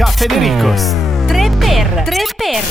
Caffedericos. 3 per 3 per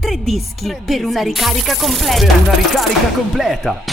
3 dischi per una ricarica Per completa. una ricarica completa.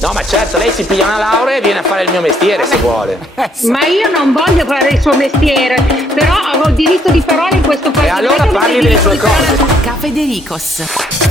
No, ma certo, lei si piglia una laurea e viene a fare il mio mestiere se vuole. Ma io non voglio fare il suo mestiere, però ho il diritto di parola in questo paese. E allora parli delle sue cose. Cafedericos. Caffedericos.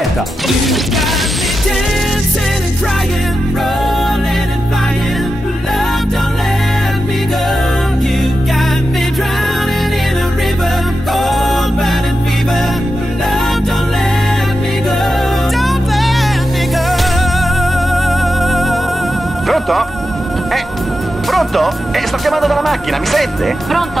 Sto chiamando dalla macchina, mi sente? Pronto?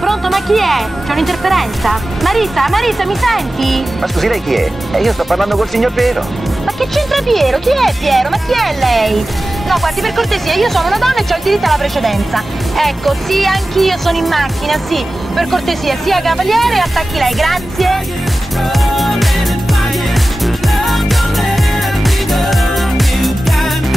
Pronto, ma chi è? C'è un'interferenza? Marisa, Marisa, mi senti? Ma scusi, lei chi è? Eh, io sto parlando col signor Piero. Ma che c'entra Piero? Chi è Piero? Ma chi è lei? No, guardi, per cortesia, io sono una donna e ho il diritto alla precedenza. Ecco, sì, anch'io sono in macchina, sì. Per cortesia, sia cavaliere e attacchi lei, grazie.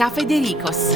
Faccia di cazzo!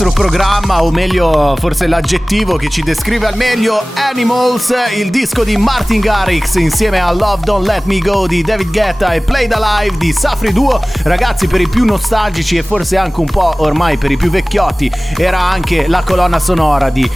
Nostro programma, o meglio, forse l'aggettivo che ci descrive al meglio Animals, il disco di Martin Garrix insieme a Love Don't Let Me Go di David Guetta e Play the Live di Safri Duo. Ragazzi, per i più nostalgici e forse anche un po' ormai per i più vecchiotti, era anche la colonna sonora di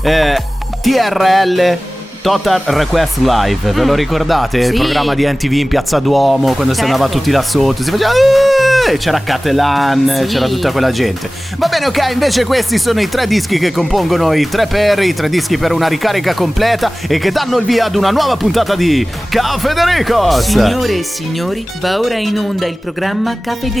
eh, TRL. Total Request Live, ve lo ricordate? Il Sì. programma di NTV in Piazza Duomo quando si Certo. andava tutti là sotto, si faceva "Eh", c'era Catalan, Sì. c'era tutta quella gente. Va bene, ok, invece questi sono i tre dischi che compongono i tre per, i tre dischi per una ricarica completa e che danno il via ad una nuova puntata di Ciao Federicos! Signore e signori, va ora in onda il programma Cafe de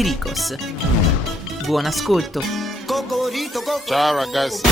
Ricos. Buon ascolto. Ciao ragazzi.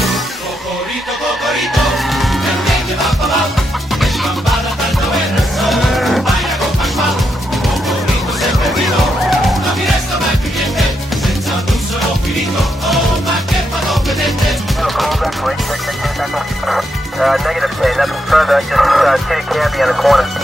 Negative K, nothing further, just uh, take a cabbie in the corner.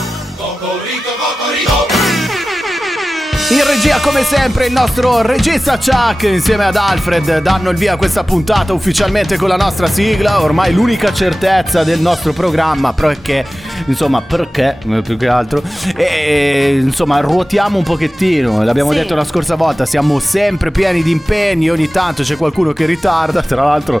In regia come sempre il nostro regista Chuck insieme ad Alfred danno il via a questa puntata ufficialmente con la nostra sigla, ormai l'unica certezza del nostro programma perché insomma perché eh, più che altro e e, insomma ruotiamo un pochettino, l'abbiamo Sì. detto la scorsa volta, siamo sempre pieni di impegni, ogni tanto c'è qualcuno che ritarda, tra l'altro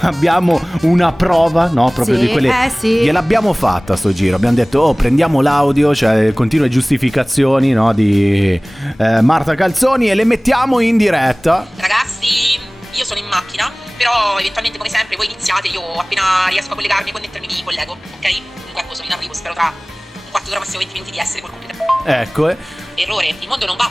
abbiamo una prova, no, proprio Sì, di quelle eh, sì. gliel'abbiamo fatta sto giro, abbiamo detto "Oh, prendiamo l'audio, cioè continue giustificazioni, no, di eh, Marta Calzoni e le mettiamo in diretta. Ragazzi, io sono in macchina, però eventualmente come sempre voi iniziate, io appena riesco a collegarmi e connettermi mi collego, ok? Comunque ecco, sono in arrivo, spero tra un quarto d'ora, massimo 20 minuti di essere col computer. Ecco, eh. Errore, il mondo non va a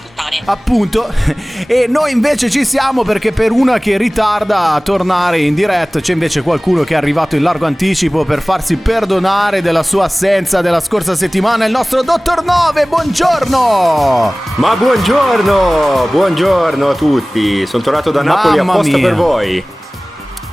puttane. Appunto, e noi invece ci siamo perché per una che ritarda a tornare in diretta c'è invece qualcuno che è arrivato in largo anticipo per farsi perdonare della sua assenza della scorsa settimana, il nostro Dottor Nove, buongiorno! Ma buongiorno, buongiorno a tutti. Sono tornato da Napoli Mamma apposta mia. per voi.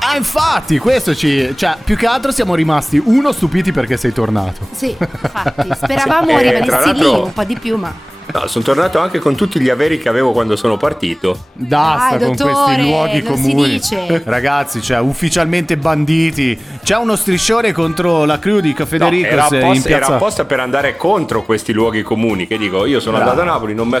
Ah, infatti, questo ci... cioè, più che altro siamo rimasti, uno, stupiti perché sei tornato. Sì, infatti, speravamo Sì, eh, lì un po' di più, ma No, sono tornato anche con tutti gli averi che avevo quando sono partito. Basta Dai, con dottore, questi luoghi comuni. Ragazzi, cioè, ufficialmente banditi. C'è uno striscione contro la crew di No, Cafederico era, apposta, era apposta per andare contro questi luoghi comuni. Che dico, io sono Bravo. andato a Napoli, non mi è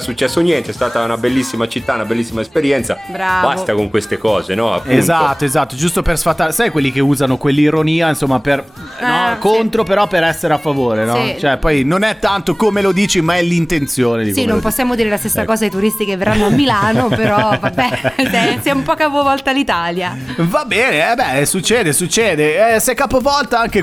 successo niente, è stata una bellissima città, una bellissima esperienza. Bravo. Basta con queste cose, no? Appunto. Esatto, esatto, giusto per sfatare, sai quelli che usano quell'ironia, insomma, per no, Ah, sì. contro però per essere a favore, no? Sì. Cioè, poi non è tanto come lo dici, ma è l'intenzione di sì, non possiamo dire la stessa Ecco. cosa ai turisti che verranno a Milano, però vabbè, se- si è un po' capovolta l'Italia. Va bene, eh beh, succede, succede. Eh, è capovolta anche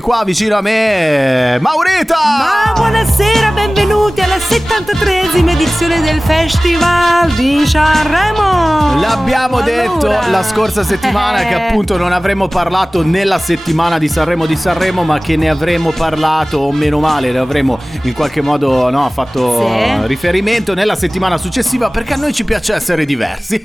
qua vicino a me. Maurita! Ma buonasera, benvenuti alla 73esima edizione del Festival di Sanremo. L'abbiamo Allora. detto la scorsa settimana Eh. che appunto non avremmo parlato nella settimana di Sanremo di Sanremo, ma che ne avremmo parlato, o meno male, ne avremmo in qualche modo no, fatto Sì. riferimento nella settimana successiva perché a noi ci piace essere diversi,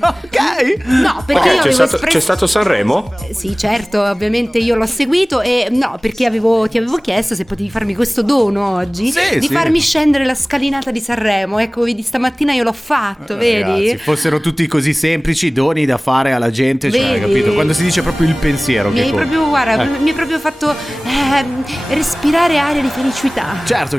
ok? No, perché Ok, io c'è, avevo stato, espresso- c'è stato Sanremo? Eh, Sì, certo, ovviamente io l'ho seguito e no, perché avevo- ti avevo chiesto se potevi farmi questo dono oggi Sì, di sì. farmi scendere la scalinata di Sanremo. Ecco, vedi, stamattina io l'ho fatto, vedi? Ragazzi, fossero tutti così semplici doni da fare alla gente, cioè, Vedi? capito? Quando si dice proprio il pensiero Mi hai proprio, guarda, Eh. mi hai proprio fatto ehm, respirare aria di felicità. Certo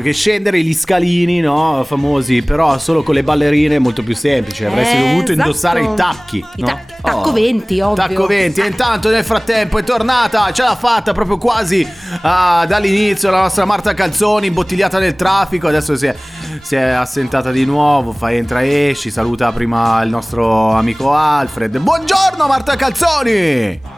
che scendere gli scalini, no, famosi, però solo con le ballerine è molto più semplice. Avresti Eh, dovuto esatto. indossare i tacchi. I no? ta- tacco Oh. 20, ovvio. Tacco 20. E intanto nel frattempo è tornata, ce l'ha fatta proprio quasi ah, dall'inizio la nostra Marta Calzoni, imbottigliata nel traffico. Adesso si è, si è assentata di nuovo. Fa entra e esci. Saluta prima il nostro amico Alfred. Buongiorno Marta Calzoni!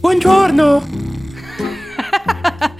Buongiorno.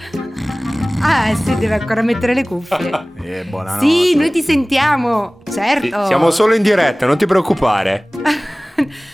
Ah, sì, deve ancora mettere le cuffie. Eh, buonanotte. sì, noi ti sentiamo. Certo. Siamo solo in diretta, non ti preoccupare.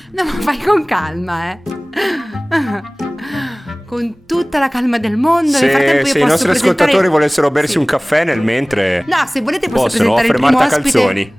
No, ma vai con calma, eh. Con tutta la calma del mondo. Se, se i nostri presentare- ascoltatori volessero bersi Sì. un caffè nel mentre No, se volete posso possono, presentare il primo ospite. Calzoni.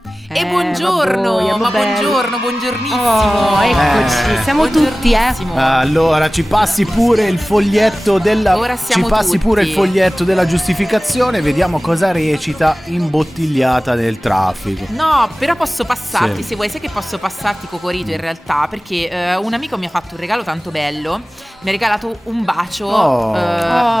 E buongiorno, vabbè, ma buongiorno, buongiornissimo. Oh, eccoci, Eh. siamo tutti, eh. Allora, ci passi pure il foglietto della Ora Ci siamo passi tutti. pure il foglietto della giustificazione, vediamo cosa recita imbottigliata nel traffico. No, però posso passarti, Sì. se vuoi, sai che posso passarti Cocorito in realtà, perché eh, un amico mi ha fatto un regalo tanto bello, mi ha regalato un bacio Oh. eh, Oh,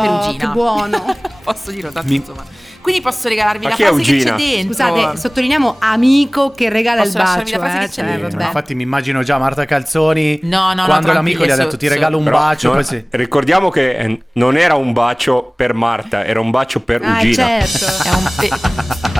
perugina. che buono. posso dirlo tanto Mi- insomma. Quindi posso regalarvi Ma la frase che c'è dentro. Scusate, sottolineiamo amico che regala Posso il bacio, la frase eh. che c'è Cioè, dentro? vabbè. Infatti mi immagino già Marta Calzoni No, no, no, quando l'amico gli ha detto ti regalo un Però bacio, non- ricordiamo che eh, non era un bacio per Marta, era un bacio per Ah, Ugina. certo. È un pe-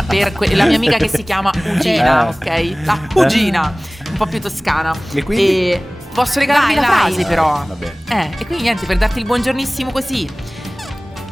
per que- la mia amica che si chiama Ugina, ok? La Ugina, un po' più toscana. E quindi? E posso regalarvi Vai, la vai. frase però. Vabbè. Eh, e quindi niente, per darti il buongiornissimo così.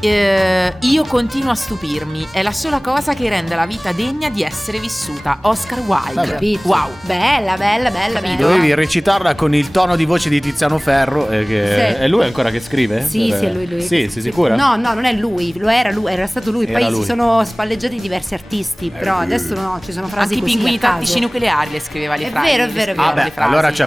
Eh, io continuo a stupirmi, è la sola cosa che rende la vita degna di essere vissuta. Oscar Wilde. Vabbè. Capito? Wow. Bella, bella, bella, bella. Dovevi recitarla con il tono di voce di Tiziano Ferro. eh, che- Sì. È lui ancora che scrive? Sì, Per- sì, è lui, lui. Sì, sei sicura? No, no, non è lui, lo era lui, era stato lui. Era Poi lui. si sono spalleggiati diversi artisti, però adesso no, ci sono frasi Anche i così pinguini tattici nucleari le scriveva le È frasi. vero, è vero, è Ah, vero. beh, le frasi. allora c'è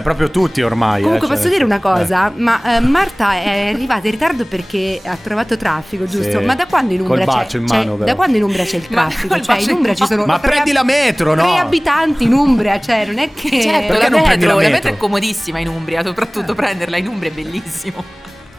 proprio tutti ormai. Comunque eh, cioè- posso dire una cosa, Eh. ma eh, Marta è arrivata in ritardo perché ha trovato traffico, giusto? Sì. Ma da quando in Umbria c'è, in c'è- mano, però. da quando in Umbria c'è il traffico? Cioè in Umbria ci sono Ma prendi la metro, no? Tre abitanti in Umbria, cioè non è che Certo, la non prendi metro, la la metro? metro è comodissima in Umbria, soprattutto prenderla in Umbria è bellissimo.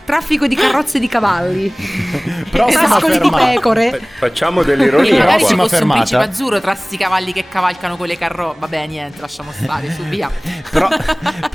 traffico di carrozze di cavalli. Prossima Pascoli di fermata. pecore. Facciamo E dell'ironia magari ci prossima fosse un fermata. principe azzurro tra sti cavalli che cavalcano con le carro. Vabbè, niente, lasciamo stare, su via. Pro-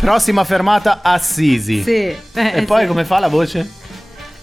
prossima fermata Assisi. Sì. E eh, poi sì. come fa la voce?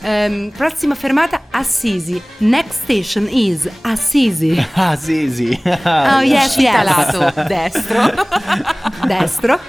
Ehm, prossima fermata Assisi. Next station is Assisi. Assisi. Oh yes, Uscita yes. lato destro. Destro.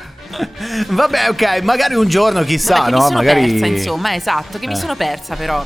Vabbè, ok, magari un giorno, chissà, Vabbè, che mi no? sono Magari persa, insomma, esatto, che mi Eh. sono persa però.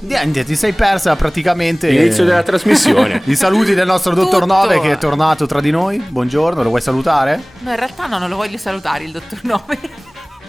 Niente, ti sei persa praticamente L'inizio della trasmissione. I saluti del nostro dottor Tutto. Nove che è tornato tra di noi. Buongiorno, lo vuoi salutare? No, in realtà no, non lo voglio salutare il dottor Nove.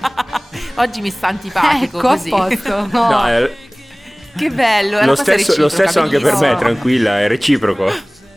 Oggi mi sta antipatico Ecco, così. posto. No. No, è- Che bello, lo, stesso, lo stesso anche per me, tranquilla, è reciproco.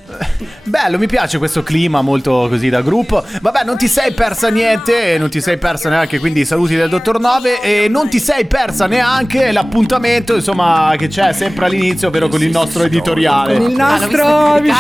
Bello, mi piace questo clima molto così da gruppo. Vabbè, non ti sei persa niente, non ti sei persa neanche quindi i saluti del dottor Nove e non ti sei persa neanche l'appuntamento, insomma, che c'è sempre all'inizio, ovvero con il nostro editoriale. Con il Ah, nostro studio.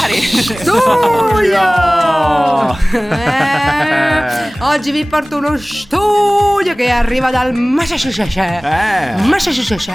Eh, oggi vi porto uno studio che arriva dal Massachusetts. Eh. Massachusetts.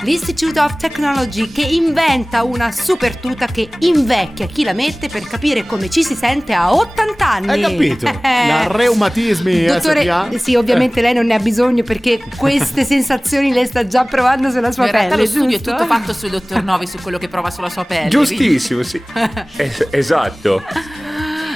L'Institute of Technology che inventa una super tuta che invecchia chi la mette per capire come ci si sente a 80 anni. Hai capito? Eh. La reumatismi Dottore, SPA? sì, ovviamente lei non ne ha bisogno perché queste sensazioni le sta già provando sulla sua In realtà pelle. lo studio è giusto? tutto fatto sul dottor Novi, su quello che prova sulla sua pelle. Giustissimo, sì. Es- esatto.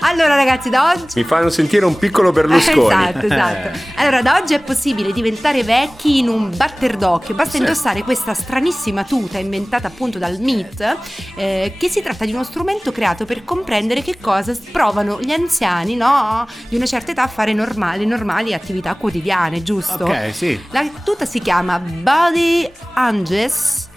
Allora, ragazzi, da oggi. Mi fanno sentire un piccolo Berlusconi. Esatto, esatto. Allora, da oggi è possibile diventare vecchi in un batter d'occhio. Basta indossare questa stranissima tuta inventata appunto dal MIT, eh, che si tratta di uno strumento creato per comprendere che cosa provano gli anziani, no? Di una certa età a fare normali, normali attività quotidiane, giusto? Ok, sì. La tuta si chiama Body Anges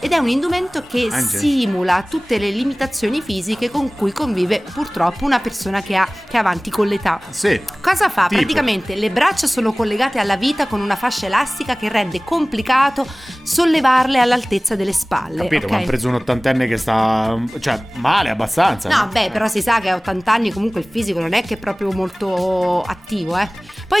ed è un indumento che Anges. simula tutte le limitazioni fisiche con cui convive purtroppo una persona che ha che è avanti con l'età. Sì. Cosa fa? Tipo? Praticamente le braccia sono collegate alla vita con una fascia elastica che rende complicato sollevarle all'altezza delle spalle. Capito, ok? ma hanno preso un ottantenne che sta. cioè, male abbastanza. No, beh, però si sa che a 80 anni comunque il fisico non è che è proprio molto attivo, eh. Poi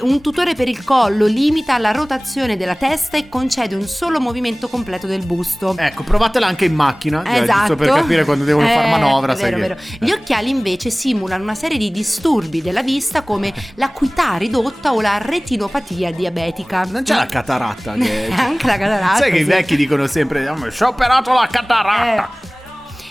un tutore per il collo limita la rotazione della testa e concede un solo movimento completo del busto. Ecco, provatela anche in macchina. cioè, Esatto. Giusto per capire quando devono fare Eh, manovra. è sai vero, che- vero. Gli occhiali invece simulano una serie di disturbi della vista come l'acuità ridotta o la retinopatia diabetica. Non c'è la cataratta. Che... Anche la cataratta. Sai che i vecchi dicono sempre: "Oh, mi sono operato la cataratta. Eh.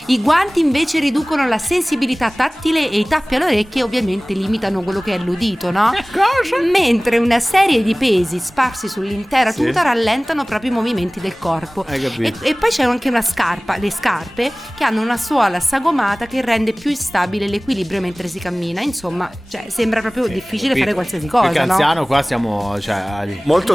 I guanti invece riducono la sensibilità tattile e i tappi alle orecchie ovviamente limitano quello che è l'udito, no? Mentre una serie di pesi sparsi sull'intera Sì. tuta rallentano proprio i movimenti del corpo. Hai E, capito? e poi c'è anche una scarpa, le scarpe, che hanno una suola sagomata che rende più instabile l'equilibrio mentre si cammina. Insomma, cioè, sembra proprio difficile Capito? fare qualsiasi cosa, no? anziano, qua siamo. Cioè. Molto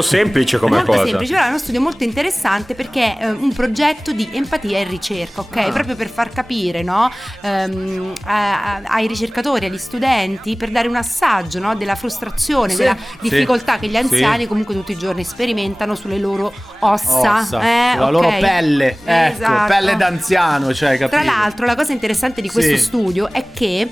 semplice come molto cosa. semplice, però è uno studio molto interessante perché è eh, un progetto di empatia e ricerca, ok? Ah. Proprio per far far capire no, ehm, a- a- ai ricercatori, agli studenti, per dare un assaggio no, della frustrazione, Sì, della sì. difficoltà che gli Sì. anziani comunque tutti i giorni sperimentano sulle loro ossa. Ossa, eh, la ok. loro pelle, ecco, Esatto. pelle d'anziano, cioè? Tra l'altro, la cosa interessante di questo Sì. studio è che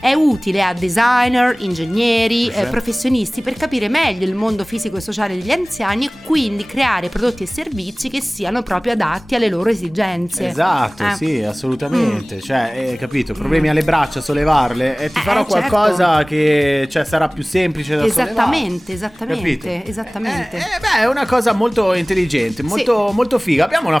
è utile a designer, ingegneri, Sì. eh, professionisti per capire meglio il mondo fisico e sociale degli anziani e quindi creare prodotti e servizi che siano proprio adatti alle loro esigenze. Esatto, Eh. sì, assolutamente. Cioè, eh, capito, problemi alle braccia, sollevarle e ti farò eh, certo. qualcosa che cioè, sarà più semplice da Esattamente, Capito? esattamente, esattamente. sollevare. Eh, beh, è una cosa molto intelligente, molto, molto figa. Abbiamo una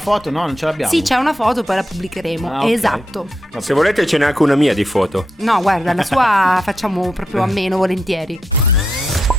foto, no? Non ce l'abbiamo. Sì, c'è una foto, poi la pubblicheremo. Ah, ok. Esatto. Se volete ce n'è anche una mia di foto. No, guarda, la sua facciamo proprio a meno volentieri.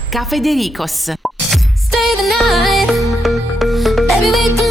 Cafedericos. Stay the night. Maybe we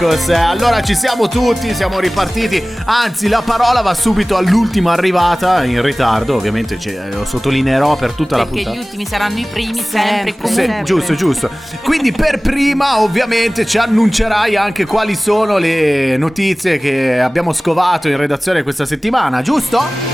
Federicos. Allora ci siamo tutti, siamo ripartiti. Anzi, la parola va subito all'ultima arrivata in ritardo. Ovviamente ce- lo sottolineerò per tutta la Perché puntata. gli ultimi saranno i primi, sempre, Sempre. Comunque. giusto, giusto. Quindi per prima ovviamente ci annuncerai anche quali sono le notizie che abbiamo scovato in redazione questa settimana, giusto?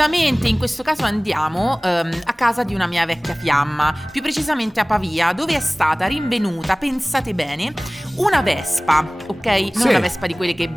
Assolutamente, in questo caso andiamo ehm, a casa di una mia vecchia fiamma, più precisamente a Pavia, dove è stata rinvenuta, pensate bene, una Vespa, ok? Non Sì. una Vespa di quelle che...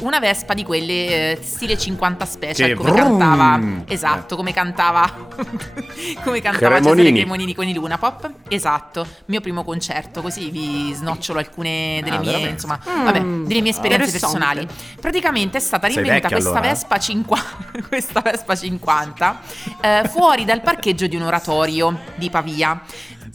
una Vespa di quelle eh, stile 50 special, Che come vrum. cantava... Esatto, come cantava... come cantava Cesare Cremonini. Cremonini con i Luna Pop. Esatto, mio primo concerto, così vi snocciolo alcune delle Ah, mie, veramente? insomma, Mm, vabbè, delle mie esperienze interessante. personali. Praticamente è stata rinvenuta questa allora, eh? Vespa 50, questa Vespa 50 eh, fuori dal parcheggio di un oratorio di Pavia.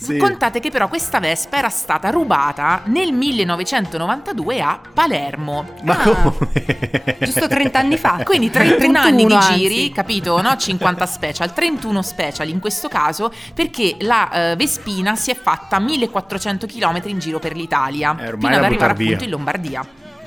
Sì. Contate che però questa Vespa era stata rubata nel 1992 a Palermo. Ma Ah. come? Giusto 30 anni fa. Quindi 31 anni di anzi. giri, capito? No? 50 special, 31 special in questo caso, perché la eh, Vespina si è fatta 1400 km in giro per l'Italia, Eh, fino ad arrivare appunto via. in Lombardia.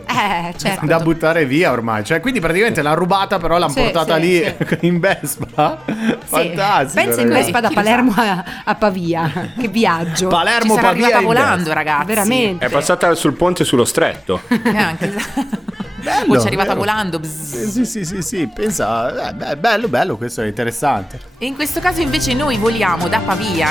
Eh, certo. Da buttare via ormai. Cioè, quindi praticamente l'hanno rubata, però l'hanno Sì, portata sì, lì sì. in Vespa. Fantastico. Pensa in. Vespa da Palermo a, a Pavia. Che viaggio. Palermo Ci sarà Pavia in volando, ragazzi. Veramente. È passata sul ponte sullo stretto. Eh, anche- Bello, o ci è arrivata vero. volando. bzz. Sì, sì, sì, sì, sì, pensa, eh, bello, bello, questo è interessante. E in questo caso invece noi voliamo da Pavia,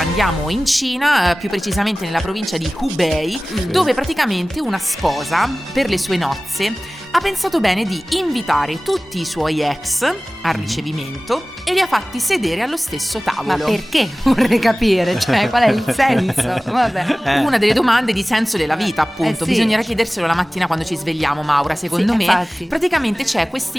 andiamo in Cina, eh, più precisamente nella provincia di Hubei, dove praticamente una sposa, per le sue nozze, ha pensato bene di invitare tutti i suoi ex al ricevimento e li ha fatti sedere allo stesso Ma tavolo. perché? Vorrei capire, cioè qual è il senso? Vabbè. Eh. Una delle domande di senso della vita, appunto. Eh sì. Bisognerà chiederselo la mattina quando ci svegliamo, Maura. Secondo Sì, me, infatti. praticamente c'è questa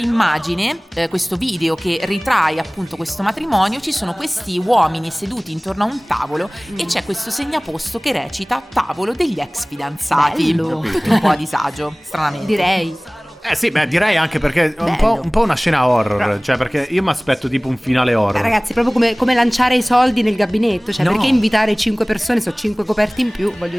immagine, eh, questo video che ritrae appunto questo matrimonio. Ci sono questi uomini seduti intorno a un tavolo e c'è questo segnaposto che recita tavolo degli ex fidanzati. Bello. Tutti un po' a disagio, stranamente. Direi. Eh sì, beh, direi anche perché è un po', un po' una scena horror, cioè perché io mi aspetto tipo un finale horror. Eh, Ragazzi, è proprio come, come lanciare i soldi nel gabinetto. Cioè, No. perché invitare 5 persone? Sono 5 coperti in più, voglio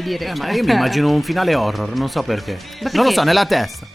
dire. Eh, ma cioè. io mi immagino un finale horror, non so perché. perché? Non lo so, nella testa.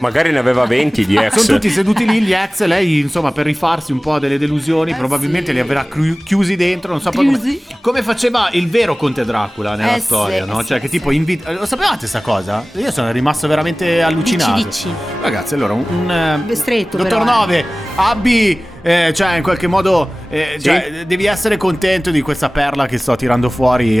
Magari ne aveva 20 di ex. Sono tutti seduti lì, gli ex, lei insomma per rifarsi un po' delle delusioni, probabilmente sì. li avrà cru- chiusi dentro, non so poi come, come faceva il vero Conte Dracula nella Eh, storia, sì, no? sì, Cioè che sì. tipo invita... Lo sapevate sta cosa? Io sono rimasto veramente allucinato. Dici, dici. Ragazzi, allora un... un eh, Stretto, Dottor però, eh. 9, abbi... eh, cioè in qualche modo eh, Sì. cioè, devi essere contento di questa perla che sto tirando fuori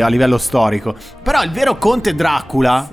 a livello storico però il vero Conte Dracula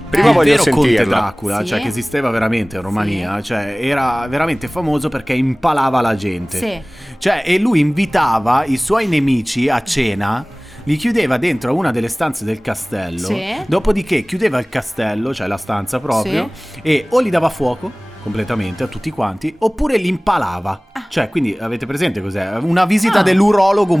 Prima il voglio vero Conte sentirla. Dracula, Sì. cioè che esisteva veramente in Romania, cioè era veramente famoso perché impalava la gente. Sì. Cioè, e lui invitava i suoi nemici a cena, li chiudeva dentro a una delle stanze del castello, Sì. dopodiché chiudeva il castello, cioè la stanza proprio, e o li dava fuoco completamente a tutti quanti, oppure li impalava. Cioè, quindi avete presente cos'è? Una visita Ah. dell'urologo un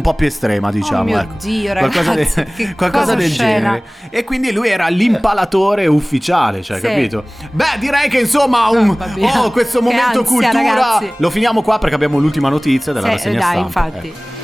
po' più estrema, diciamo. mio ecco. Dio, qualcosa, ragazzi, de- qualcosa cosa del oscena. genere. E quindi lui era l'impalatore ufficiale, cioè, Sì. capito? Beh, direi che insomma, un, Mamma mia. oh, questo Che momento ansia, cultura ragazzi. lo finiamo qua perché abbiamo l'ultima notizia della Sì, rassegna dai, stampa. infatti. Eh.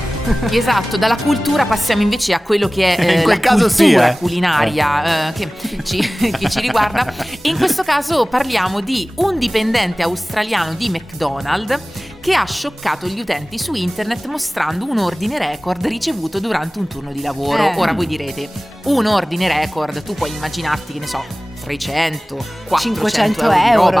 Esatto, dalla cultura passiamo invece a quello che è In eh, quel la caso sì, cultura eh. culinaria eh, che, ci, che ci riguarda. E in questo caso parliamo di un dipendente australiano di McDonald's che ha scioccato gli utenti su internet mostrando un ordine record ricevuto durante un turno di lavoro. Eh. Ora voi direte, un ordine record, tu puoi immaginarti che ne so, 300, 400 500 euro, euro, roba,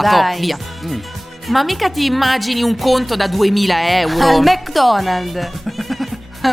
dai. toh, via. Mm. Ma mica ti immagini un conto da 2000 euro? Al McDonald's.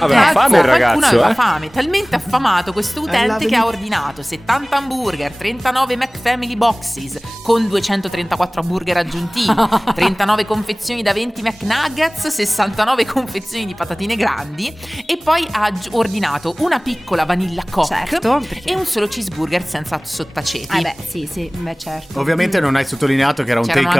Aveva Cazzo, fame il qualcuno ragazzo, aveva eh? fame, talmente affamato questo utente che ha ordinato 70 hamburger, 39 McFamily boxes con 234 hamburger aggiuntivi, 39 confezioni da 20 McNuggets, 69 confezioni di patatine grandi e poi ha ordinato una piccola vanilla coke Certo, perché- e un solo cheeseburger senza sottaceti. Ah beh, sì, sì, beh certo. Ovviamente non hai sottolineato che era un C'erano take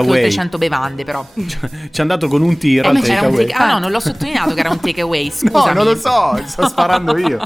away. 100 bevande però. Ci è andato con un tir Eh, al take away. take- ah no, non l'ho sottolineato che era un takeaway, No, scusami. Non lo so, sto sparando io.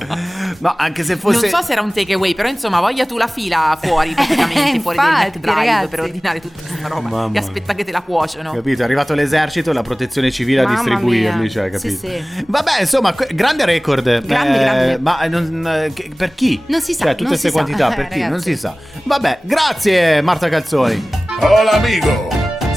No, anche se fosse Non so se era un takeaway, però insomma, voglia tu la fila fuori praticamente, Eh, fuori del infatti, McDrive ragazzi. per ordinare tutta questa roba. Mamma Che aspetta che te la cuociono. Capito? È arrivato l'esercito e la protezione civile a Mamma distribuirli, mia. cioè, Sì, capito? sì. Vabbè, insomma, grande record. Grande, Eh, grande. Ma eh, non- eh, per chi? Non si sa, Cioè, tutte non queste si sa. quantità, per Eh, chi? Non ragazzi. si sa. Vabbè, grazie Marta Calzoni. Hola amigo,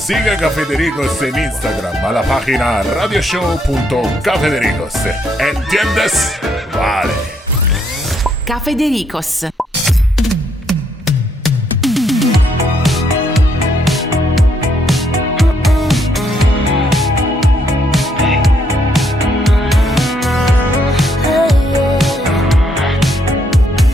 siga a Federicos en Instagram a la página radioshow.cafedericos. ¿Entiendes? Vale. Cafedericos.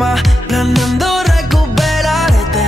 Más planeando recuperarte.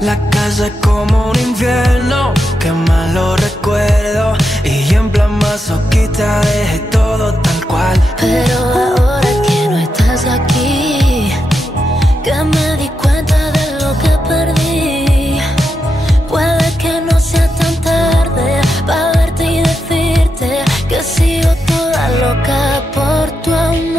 La casa es como un infierno, que malo recuerdo. Y en plan masoquista dejé todo tal cual. Pero ahora que no estás aquí,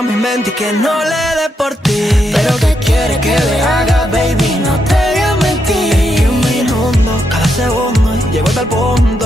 a mi mente y que no le dé por ti. Pero ¿qué quieres que le haga, baby? No te voy a mentir. Un minuto, cada segundo, llego hasta el punto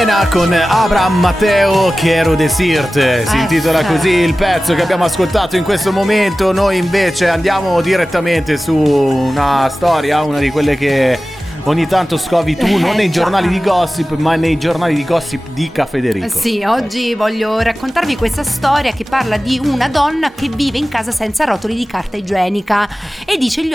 Mena con Abraham Matteo Quiero Desirte Si Eh, intitola sì. così il pezzo che abbiamo ascoltato in questo momento Noi invece andiamo direttamente su una storia Una di quelle che ogni tanto scovi tu Non Eh, nei già. giornali di gossip ma nei giornali di gossip di Ca Federico Sì, oggi voglio raccontarvi questa storia che parla di una donna che vive in casa senza rotoli di carta igienica e dice gli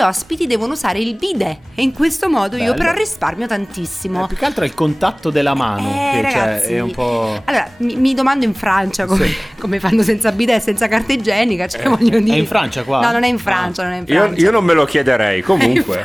ospiti devono usare il bidet e in questo modo io Bello. però risparmio tantissimo. Più che altro è il contatto della mano Eh, che cioè, ragazzi. è un po'... Allora, mi, mi domando in Francia come, come fanno senza bidet, senza carta igienica, cioè voglio dire. è in Francia qua? No, non è in Francia, non è in Io, Francia. io non me lo chiederei, comunque.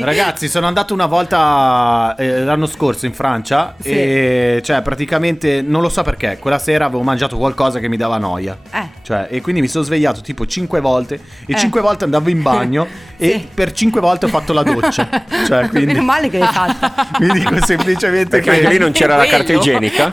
Ragazzi, sono andato una volta eh, l'anno scorso in Francia Sì. e cioè praticamente non lo so perché, quella sera avevo mangiato qualcosa che mi dava noia. Eh. Cioè, e quindi mi sono svegliato tipo 5 volte e Eh. 5 volte andavo in bagno e per 5 volte ho fatto la doccia. Cioè, quindi Meno male che l'hai fatta. vi dico semplicemente Perché che lì non c'era la carta igienica.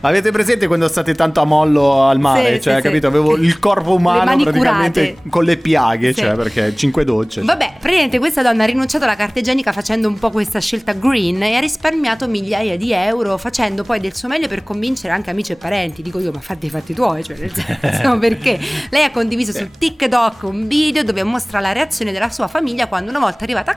Avete presente quando state tanto a mollo al mare? Sì, cioè, sì, sì. capito? Avevo il corpo umano praticamente curate. con le piaghe, Sì. cioè, perché 5 docce. Vabbè, praticamente questa donna ha rinunciato alla carta igienica facendo un po' questa scelta green e ha risparmiato migliaia di euro facendo poi del suo meglio per convincere anche amici e parenti. Dico io, ma fatti i fatti tuoi, cioè nel senso perché lei ha condiviso su TikTok un video dove mostra la reazione della sua famiglia quando una volta arrivata a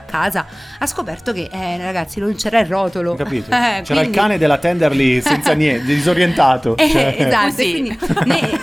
casa ha scoperto che, eh, ragazzi, non c'era il rotolo. Capito? Eh, C'era il quindi- cane della tender lì senza niente, disorientato. Eh, Cioè- esatto, e quindi ne-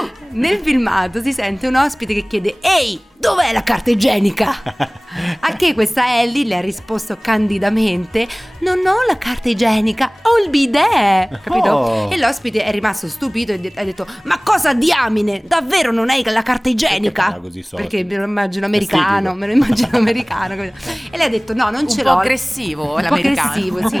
nel filmato si sente un ospite che chiede Ehi, dov'è la carta igienica? A che questa Ellie le ha risposto candidamente Non ho la carta igienica, ho il bidet Capito? Oh. E l'ospite è rimasto stupito e ha detto Ma cosa diamine? Davvero non hai la carta igienica? sordo? Perché me lo immagino americano Me lo immagino americano? E lei ha detto no non Un ce po' l'ho aggressivo Un po' l'americano. aggressivo sì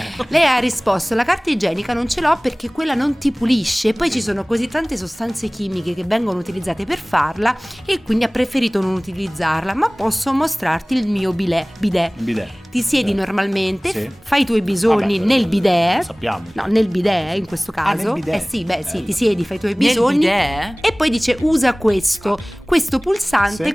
Lei ha risposto la carta igienica non ce l'ho perché quella non ti pulisce e poi ci sono così tante sostanze chimiche che vengono utilizzate per farla e quindi ha preferito non utilizzarla ma posso mostrarti il mio bidet, bidet. Bidet. Ti siedi normalmente, Sì. fai i tuoi bisogni Vabbè, nel lo bidet. sappiamo. No, nel bidet in questo Ah, nel caso. bidet. Eh sì, beh sì, Bello. ti siedi, fai i tuoi Nel bisogni. bidet? E poi dice usa questo. Questo pulsante Sì.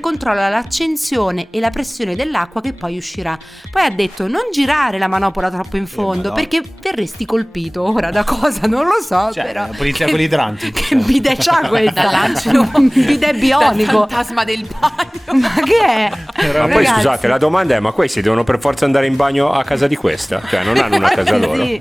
controlla l'accensione e la pressione dell'acqua che poi uscirà. Poi ha detto non girare la manopola troppo in fondo no. perché verresti colpito. Ora da cosa non lo so, Cioè, però. la polizia che- con idranti. Che bidet c'ha questa? Un bidet bionico. fantasma del bagno. Ma che è? Ma poi Ragazzi, scusate, la domanda è: ma questi devono per forza andare in bagno a casa di questa? Cioè, non hanno una casa loro. Sì.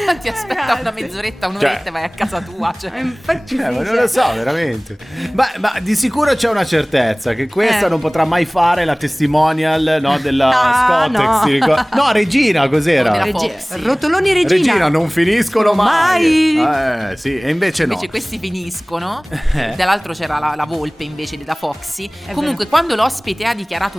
Infatti aspetta una mezz'oretta, un'oretta Cioè- e vai a casa tua. Cioè. Infatti Eh, ma sì, non lo cioè. so, veramente. Ma, ma di sicuro c'è una certezza che questa Eh. non potrà mai fare la testimonial no, della Ah, Scottex. no. ti? No, Regina, cos'era? Regi-. Rotoloni Regina. Regina non finiscono mai. Eh, sì, e invece no. Invece questi finiscono. Eh. Dall'altro c'era la, la volpe invece da Foxy. È Comunque, quando l'ospite ha dichiarato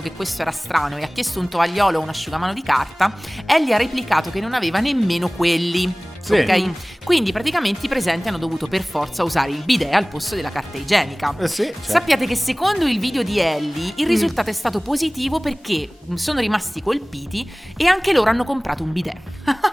che questo era strano e ha chiesto un tovagliolo o un asciugamano di carta, Ellie ha replicato che non aveva nemmeno quelli. Sì. Ok? Quindi praticamente i presenti hanno dovuto per forza usare il bidet al posto della carta igienica. Eh sì, certo. Sappiate che secondo il video di Ellie il risultato è stato positivo perché sono rimasti colpiti e anche loro hanno comprato un bidet.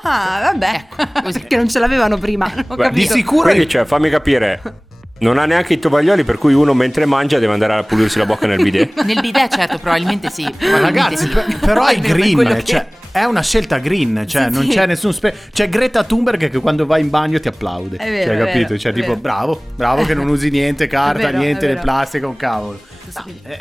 Ah, vabbè. così. Perché non ce l'avevano prima. non ho Beh, di sicuro Quindi, cioè, fammi capire. Non ha neanche i tovaglioli, per cui uno mentre mangia deve andare a pulirsi la bocca nel bidet. Nel bidet, certo, probabilmente sì. Ma probabilmente ragazzi, sì. per- però è Almeno per green, che- cioè, è una scelta green, cioè Sì, non sì. c'è nessun spe- c'è Greta Thunberg che quando va in bagno ti applaude. È vero, cioè, è capito? vero, cioè, è tipo, vero. bravo, bravo che non usi niente carta, vero, niente plastica, un cavolo. No, è,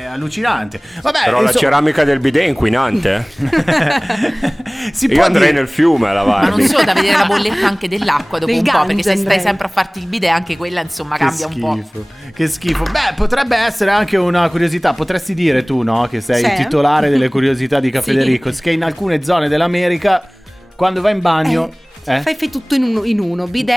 è allucinante. Vabbè, Però la ceramica del bidet è inquinante. eh. si Io può andrei dire- nel fiume a Ma lavarmi. non solo da vedere la bolletta anche dell'acqua dopo Del un po', perché se stai sempre a farti il bidet, anche quella insomma Che cambia un po'. schifo, che schifo. Beh, potrebbe essere anche una curiosità. Potresti dire tu, no? Che sei Sì. il titolare delle curiosità di Caffè Sì. De Ricos, che in alcune zone dell'America, quando vai in bagno. eh? Fai, fai tutto in uno, in uno, bidet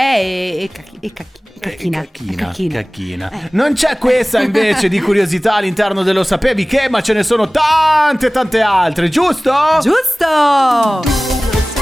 e, e, e cacchi- cacchina. Cacchina, Cacchina. cacchina. Non c'è questa invece di curiosità all'interno dello sapevi che, ma ce ne sono tante tante altre, giusto? Giusto!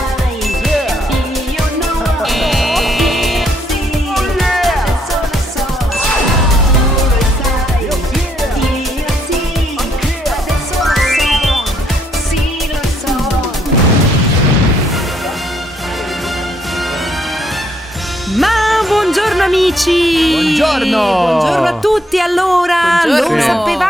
Amici! Buongiorno! Buongiorno a tutti! Allora, Buongiorno. lo Sì.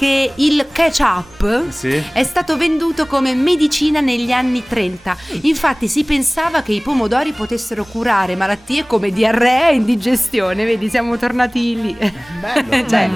Che il ketchup Sì. è stato venduto come medicina negli anni 30? Infatti si pensava che i pomodori potessero curare malattie come diarrea e indigestione. Vedi, siamo tornati lì. Bello, Cioè,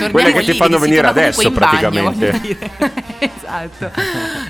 Mm, Quelle che ti fanno venire adesso, bagno, praticamente. dire. esatto.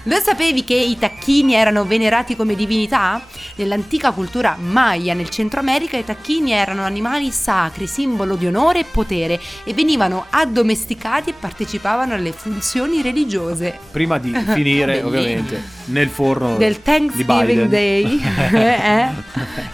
Lo sapevi che i tacchini erano venerati come divinità? Nell'antica cultura maya nel Centro America i tacchini erano animali sacri, simbolo di onore e potere e venivano addomesticati e partecipavano alle funzioni religiose. Prima di finire, ovviamente, nel forno Del di Thanksgiving Biden. Day eh?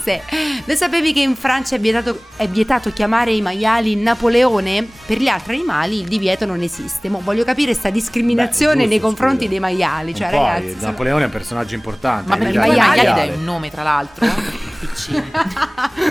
Sì. Lo sapevi che in Francia è vietato, è vietato chiamare i maiali Napoleone? Per gli altri animali il divieto non esiste. Mo voglio capire sta discriminazione Beh, nei confronti scusa. dei maiali. Cioè, ragazzi, eh, sono- Napoleone è un personaggio importante. Ma eh, ai maiale. maiali dai un nome, tra l'altro? Piccino.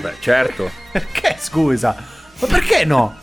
Beh, certo. Perché, scusa? Ma perché no?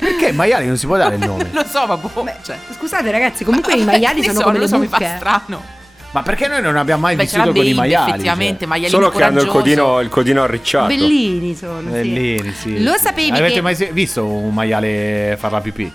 Perché ai maiali non si può dare il nome? Lo so, ma boh, cioè. Scusate ragazzi, comunque i maiali sono so, come non le lo so, mi fa strano. Ma perché noi non abbiamo mai Beh, vissuto con i maiali? effettivamente, cioè? maialino Solo che hanno il codino, il codino arricciato. Bellini sono. sì. Bellini, sì. Lo sì. sapevi Avete che mai visto un maiale far la pipì?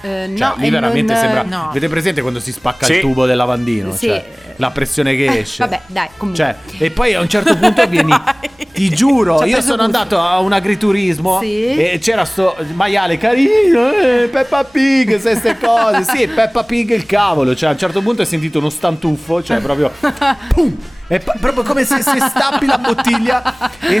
Eh, Cioè, no, lì veramente non- sembra. no. Avete presente quando si spacca Sì. il tubo del lavandino? Sì. Cioè, la pressione che Eh, esce. vabbè, dai, comunque. Cioè, e poi a un certo punto vieni. Ti giuro, io sono gusto. andato a un agriturismo Sì. e c'era sto maiale carino, eh, Peppa Pig, sai ste cose. Sì, Peppa Pig il cavolo. Cioè, a un certo punto hai sentito uno stantuffo, cioè proprio. Pum! E pa- proprio come se, se stappi la bottiglia e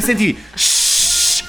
senti. "Shhh",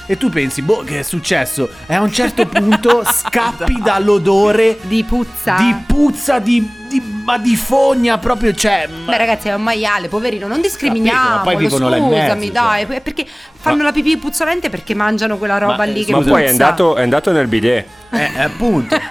E tu pensi, boh, che è successo? E a un certo punto scappi dall'odore Di puzza. di puzza, di, di- ma di fogna proprio, cioè. ma- Beh ragazzi è un maiale, poverino, non discriminiamo. ma poi vivono scusami, mezzo, dai, cioè. perché fanno la pipì puzzolente perché mangiano quella roba Ma, lì eh, che Ma poi è andato, è andato nel bidet. Eh, appunto. È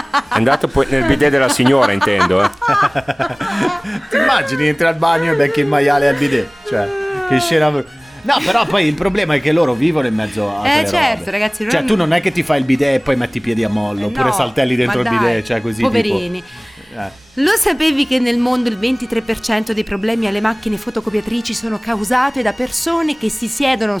andato poi nel bidet della signora, intendo. Eh. Ti immagini, entri al bagno e becchi il maiale al bidet. Cioè, che scena. No, però poi il problema è che loro vivono in mezzo a. Eh, certo, robe. ragazzi, non Cioè, tu non è che ti fai il bidet e poi metti i piedi a mollo, Eh, oppure no, saltelli dentro il bidet, cioè così. Poverini. Tipo, eh. Lo sapevi che nel mondo il 23% dei problemi alle macchine fotocopiatrici sono causate da persone che si siedono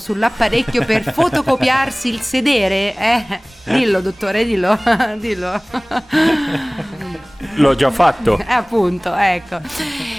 sull'apparecchio per fotocopiarsi il sedere? Eh, dillo dottore, dillo, dillo. L'ho già fatto. Eh, appunto, ecco.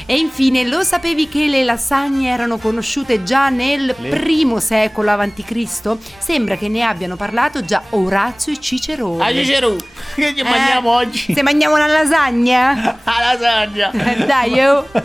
E infine, lo sapevi che le lasagne erano conosciute già nel Le- primo secolo a.C.? Sembra che ne abbiano parlato già Orazio e Cicerone. Ah, Cicerone, che ci Eh, mangiamo oggi? Se mangiamo una lasagna? La lasagna. Dai, oh.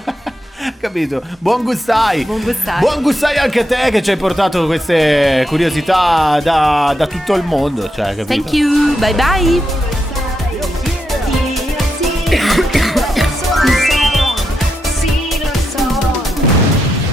Capito? Buon gustai. Buon gustai. Buon gustai anche a te che ci hai portato queste curiosità da, da tutto il mondo. Cioè, capito? Thank you. Bye bye.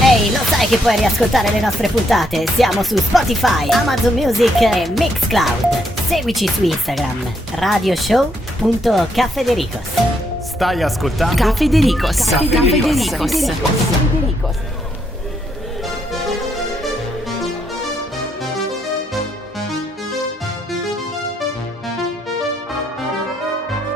Ehi, lo sai che puoi riascoltare le nostre puntate? Siamo su Spotify, Amazon Music e Mixcloud. Seguici su Instagram, radioshow.cafedericos. Stai ascoltando? Caffè De Ricos. Caffè De Caffè De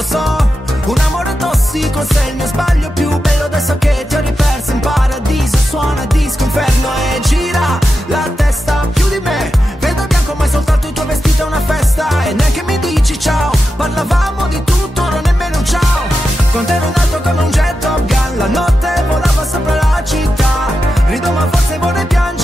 Lo so, un amore tossico sei il mio sbaglio più bello adesso che ti ho riperso. In paradiso Suona disco inferno e gira la testa più di me. Vedo bianco ma è soltanto il tuo vestito è una festa. E neanche mi dici ciao, parlavamo di tutto, non nemmeno un ciao. Con te ero in come un jet Top Gun La notte volava sopra la città. Rido ma forse vorrei piangere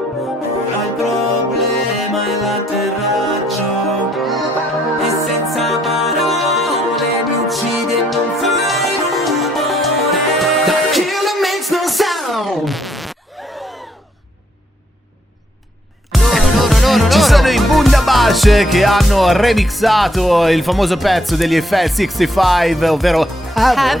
hanno remixato il famoso pezzo degli FL65, ovvero Heaven.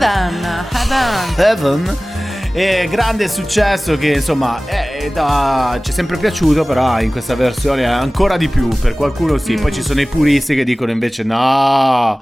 Heaven. Heaven. E grande successo che insomma è da- ci è sempre piaciuto, però in questa versione ancora di più. Per qualcuno sì, poi ci sono i puristi che dicono invece no,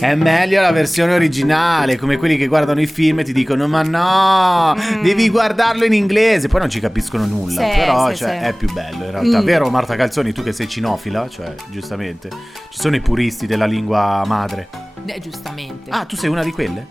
è meglio la versione originale, come quelli che guardano i film e ti dicono ma no, devi guardarlo in inglese, poi non ci capiscono nulla, Sì, però sì, cioè, sì. è più bello in realtà. Mm. Vero Marta Calzoni, tu che sei cinofila, cioè giustamente, ci sono i puristi della lingua madre. Eh, giustamente. Ah, tu sei una di quelle?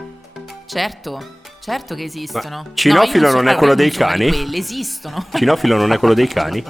Certo, certo che esistono. Ma cinofilo No, io non è quello dei non cani? di Quelle esistono. Cinofilo non è quello dei cani?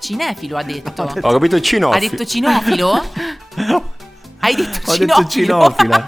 Cinefilo ha detto. Ho capito cinofilo. Ha detto cinofilo? Hai detto Ho cinofilo? detto cinofila.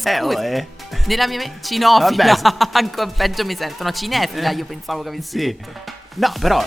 eh, oh, eh. Nella mia me- cinofila. Ancora peggio mi sentono. Cinefila io pensavo che avessi Sì. No, però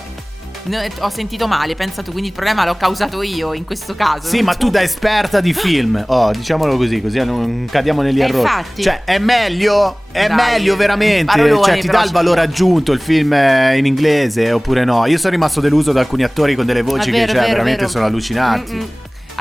No, eh, ho sentito male, pensa tu, quindi il problema l'ho causato io in questo caso. Sì, ma tu da esperta di film, oh, diciamolo così, così non cadiamo negli Eh, errori. infatti. Cioè, è meglio, è Dai, meglio veramente. parolone, cioè, ti dà il valore aggiunto il film eh, in inglese oppure no? Io sono rimasto deluso da alcuni attori con delle voci vero, che, cioè, vero, veramente vero. sono allucinanti. Mm-mm.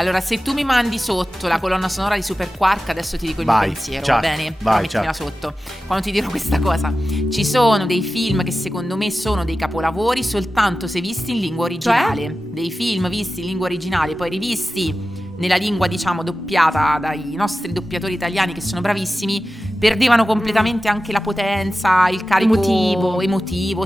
Allora, se tu mi mandi sotto la colonna sonora di Super Quark, adesso ti dico il Vai, mio pensiero, ciao, va bene? vai, mettimela sotto. Quando ti dirò questa cosa, ci sono dei film che secondo me sono dei capolavori soltanto se visti in lingua originale. Cioè? Dei film visti in lingua originale, poi rivisti nella lingua, diciamo, doppiata dai nostri doppiatori italiani che sono bravissimi, perdevano completamente anche la potenza, il carico Emotivo. emotivo,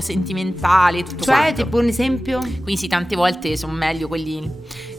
sentimentale, tutto Cioè, quanto. tipo un esempio? Quindi sì, tante volte sono meglio quelli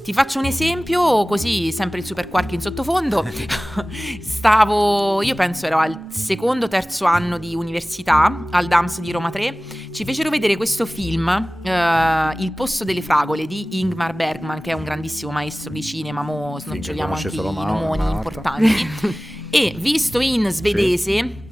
Ti faccio un esempio, così sempre il super quark in sottofondo. Stavo, io penso ero al secondo terzo anno di università al DAMS di Roma 3. Ci fecero vedere questo film, eh, Il posto delle fragole di Ingmar Bergman, che è un grandissimo maestro di cinema. Mo snoccioliamo conosce anche i nomoni Marta. importanti. e visto in svedese.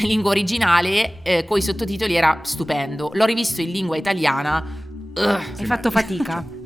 Lingua originale eh, con i sottotitoli era stupendo. L'ho rivisto in lingua italiana. Ugh, Hai fatto fatica.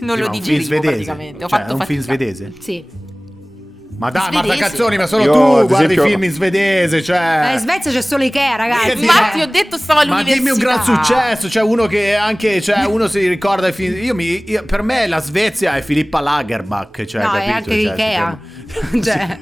non Sì, lo digerivo svedese. praticamente. Ho Cioè, fatto è un fatica. film svedese. Sì. Ma dai, Svedese. Marta Cazzoni, ma solo Io, tu guardi esempio- film in svedese, cioè... Eh, in Svezia c'è solo Ikea, ragazzi. Sì, Ma eh. ti ho detto stavo Ma all'università. dimmi un gran successo, cioè uno che anche, cioè uno si ricorda i film. Io mi, io- per me la Svezia è Filippa Lagerbach, cioè, no, capito? è anche Cioè, Ikea. cioè,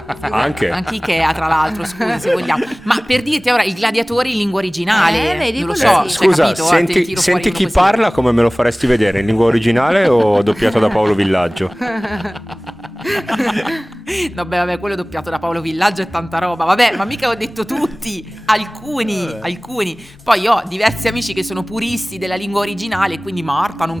Anche. Anche Ikea, tra l'altro, scusa se vogliamo. Ma per dirti ora, i gladiatori in lingua originale. Eh, vedi, non lo so, sì. cioè, Scusa, capito? Senti, senti chi parla come me lo faresti vedere? In lingua originale o doppiato da Paolo Villaggio? Vabbè, vabbè, quello doppiato da Paolo Villaggio è tanta roba. Vabbè, ma mica ho detto tutti, alcuni, Eh. alcuni. Poi ho diversi amici che sono puristi della lingua originale, quindi Marta, non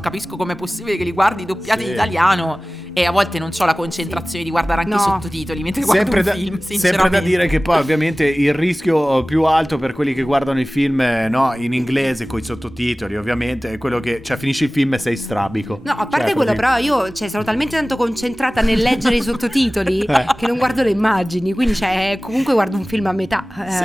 capisco com'è possibile che li guardi doppiati Sì. in italiano. E a volte non ho la concentrazione di guardare anche No. i sottotitoli mentre guardo Sempre un da, film, sempre da dire che poi ovviamente il rischio più alto per quelli che guardano i film eh, no, in inglese con i sottotitoli ovviamente è quello che cioè finisci il film e sei strabico No, a parte Cioè, quello, così. però io cioè, sono talmente tanto concentrata nel leggere i sottotitoli Eh. che non guardo le immagini, quindi cioè, comunque guardo un film a metà. Sì,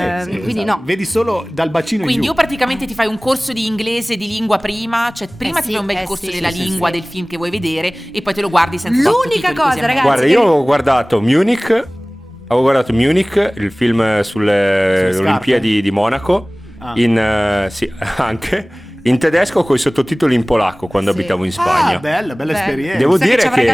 eh, sì, quindi esatto. no. vedi solo dal bacino in Quindi giù o praticamente ti fai un corso di inglese di lingua prima, cioè prima Eh ti sì, fai un bel eh corso sì, della lingua sì. del film che vuoi vedere e poi te lo guardi senza L'unica cosa, ragazzi, Guarda, che- io ho guardato Munich, avevo guardato Munich, il film sulle Sulle Olimpiadi di Monaco, Ah. in, eh, sì, anche in tedesco con i sottotitoli in polacco quando Sì. abitavo in ah Spagna. bella bella Beh. esperienza Devo Sa che dire che capito.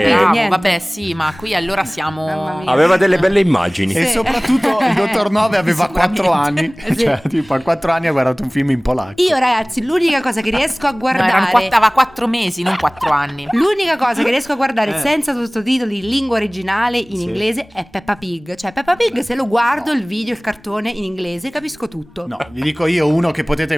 Bravo, niente. vabbè, sì, ma qui allora siamo. Aveva delle belle immagini. e soprattutto il dottor Nove aveva 4 anni Sì. cioè tipo a 4 anni ha guardato un film in polacco Io, ragazzi, l'unica cosa che riesco a No, guardare. quattro, aveva quattro mesi, non quattro anni. L'unica cosa che riesco a guardare Eh. senza sottotitoli in lingua originale in Sì. inglese è Peppa Pig. Cioè, Peppa Pig, se lo guardo il video, il cartone in inglese, capisco tutto. No, vi dico io uno che potete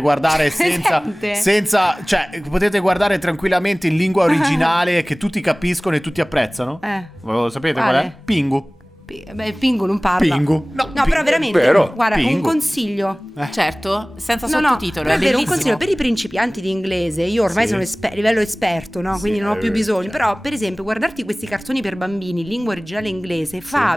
guardare senza? Senza cioè potete guardare tranquillamente in lingua originale che tutti capiscono e tutti apprezzano. Eh. Lo sapete Quale? qual è? Pingu. Beh, Pingu non parla. Pingu. No, No, però veramente. vero, guarda, un Pingu. consiglio. Certo, senza No, no, sottotitolo, però è un consiglio per i principianti di inglese. Io ormai Sì. sono esper- a livello esperto, no? Quindi non ho più eh, bisogno. certo. Però, per esempio, guardarti questi cartoni per bambini in lingua originale inglese fa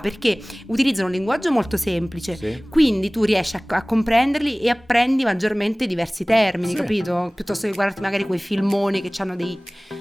perché utilizzano un linguaggio molto semplice. Sì. Quindi tu riesci a, a comprenderli e apprendi maggiormente diversi termini, Sì. capito? Piuttosto che guardarti magari quei filmoni che hanno dei,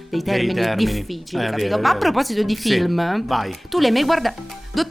dei termini, termini. difficili, Eh, capito? vero, Ma a vero. proposito di Sì, film, vai. tu l'hai mai guardato?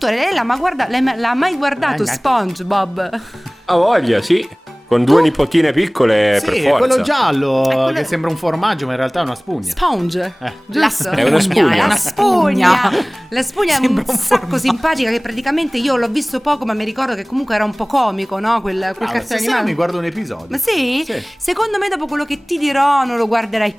Dottore, lei l'ha mai, guarda- l'hai mai- l'ha mai guardato SpongeBob? Ha voglia, sì. Con due nipotine piccole Sì, per forza. quello giallo È quello- che sembra un formaggio, ma in realtà è una spugna. Sponge, Eh. giusto? È una spugna. È una spugna. La spugna è un un sacco simpatica che praticamente io l'ho visto poco, ma mi ricordo che comunque era un po' comico, no? Quel, quel Ah, cartone animato. mi guardo un episodio. Ma sì? Sì. Secondo me dopo quello che ti dirò non lo guarderai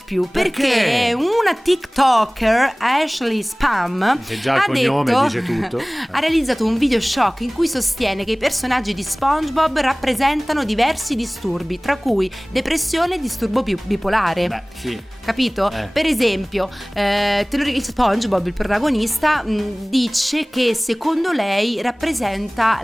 più Perché? perché una TikToker, Ashley Spam, Che già il ha cognome detto- dice tutto. ha realizzato un video shock in cui sostiene che i personaggi di SpongeBob rappresentano diversi disturbi, tra cui depressione e disturbo bi- bipolare. Beh, sì. Capito? Eh. Per esempio, eh, ric- SpongeBob, il protagonista, mh, dice che secondo lei rappresenta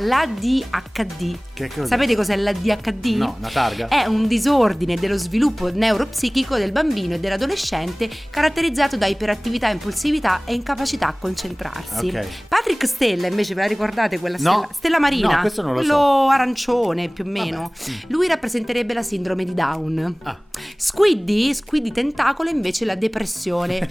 l'ADHD. Che cos'è? Sapete cos'è l'ADHD? No, una targa? È un disordine dello sviluppo neuropsichico del bambino e dell'adolescente caratterizzato da iperattività, impulsività e incapacità a concentrarsi. Ok. Patrick Stella, invece, ve la ricordate quella No. stella? Stella Marina? No, questo non lo quello so. arancione più o meno. Vabbè. Mm. Lui rappresenterebbe la sindrome di Down. Ah. Squiddy, Squiddy Tentacolo invece la depressione,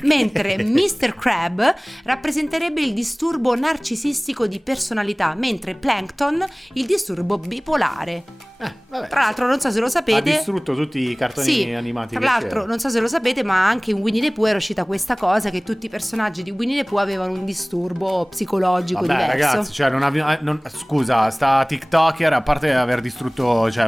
mentre Mr. Crab rappresenterebbe il disturbo narcisistico di personalità, mentre Plankton il disturbo bipolare. Eh, vabbè. Tra l'altro, non so se lo ha sapete. distrutto tutti i cartoni Sì, animati tra l'altro, c'erano. non so se lo sapete, ma anche in Winnie the Pooh era uscita questa cosa che tutti i personaggi di Winnie the Pooh avevano un disturbo psicologico Vabbè, diverso. ragazzi, cioè, non abbiamo- eh, non- scusa, sta TikToker, a parte aver distrutto, cioè,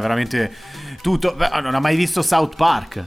veramente tutto, non ha mai visto South Park.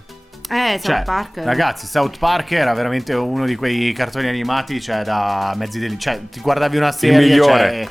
Eh, South Cioè, Park. ragazzi, South Park era veramente uno di quei cartoni animati, cioè, da mezzi del... Cioè, ti guardavi una serie, migliore. cioè,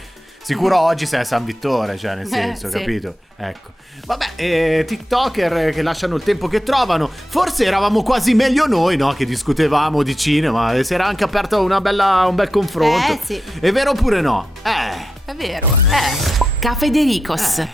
Sicuro oggi sei a San Vittore, cioè nel Eh, senso, sì. capito? Ecco. Vabbè, eh, TikToker che lasciano il tempo che trovano. Forse eravamo quasi meglio noi, no? Che discutevamo di cinema. E si era anche aperto una bella, un bel confronto. Eh, sì. È vero oppure no? Eh. È vero. Eh. Cafedericos.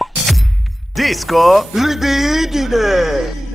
Disco? Libidine!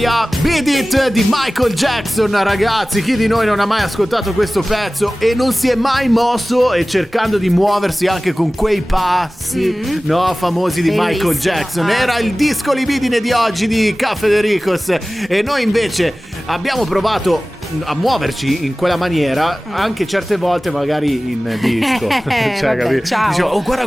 La storia, Beat It di Michael Jackson, ragazzi. Chi di noi non ha mai ascoltato questo pezzo e non si è mai mosso e cercando di muoversi anche con quei passi, no, famosi di Michael Bellissimo. Jackson. Ah, Era il disco libidine di oggi di Caffè De Ricos e noi invece abbiamo provato a muoverci in quella maniera anche certe volte magari in disco Eh, cioè, vabbè, ciao. Dicevo, oh guarda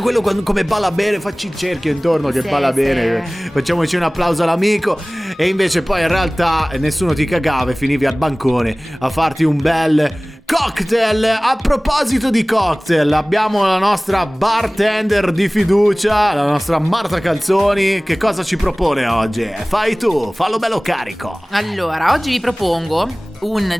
quello quando- come balla bene facci il cerchio intorno che Sì, balla sì. bene facciamoci un applauso all'amico e invece poi in realtà nessuno ti cagava e finivi al bancone a farti un bel cocktail. A proposito di cocktail, abbiamo la nostra bartender di fiducia, la nostra Marta Calzoni. Che cosa ci propone oggi? Fai tu, fallo bello carico. Allora, oggi vi propongo un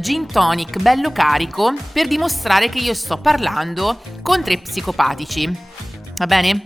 gin tonic bello carico per dimostrare che io sto parlando con tre psicopatici. Va bene?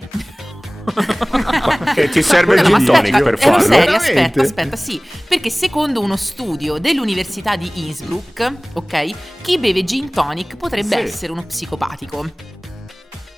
Che ti serve il gin aspetta, tonic per Ero farlo? Veramente? aspetta, aspetta, sì. Perché secondo uno studio dell'Università di Innsbruck, ok, chi beve gin tonic potrebbe Sì. essere uno psicopatico.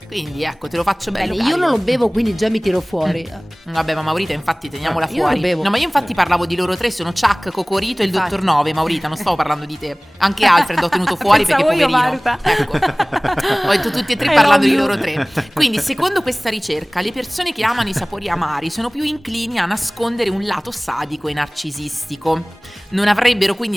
Quindi ecco, te lo faccio bello. Bene, io non lo bevo, quindi già mi tiro fuori. Vabbè, ma Maurita, infatti, teniamola Ah, io fuori. lo bevo. No, ma io infatti parlavo di loro tre, sono Chuck, Cocorito e il Infatti. Dottor Nove. Maurita, non stavo parlando di te. Anche Alfred ho tenuto fuori perché io, poverino. Marta. Ecco. Ho detto tutti e tre parlando di loro tre. Quindi, secondo questa ricerca, le persone che amano i sapori amari sono più inclini a nascondere un lato sadico e narcisistico. Non avrebbero quindi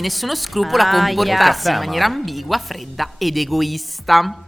nessuno scrupolo a Aia. comportarsi in Caffè, maniera ambigua, fredda ed egoista.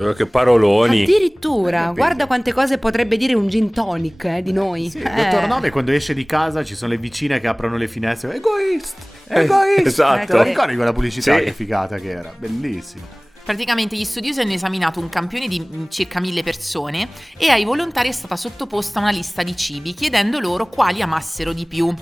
Eh, Che paroloni. Addirittura, guarda quante cose potrebbe dire un gin tonic eh, di noi. Sì, Eh. dottor Nove quando esce di casa ci sono le vicine che aprono le finestre. Egoist! Eh, Egoist! esatto. Te lo ricordi quella pubblicità Sì. che figata che era? Bellissimo. Praticamente gli studiosi hanno esaminato un campione di mm, circa mille persone e ai volontari è stata sottoposta una lista di cibi chiedendo loro quali amassero di più.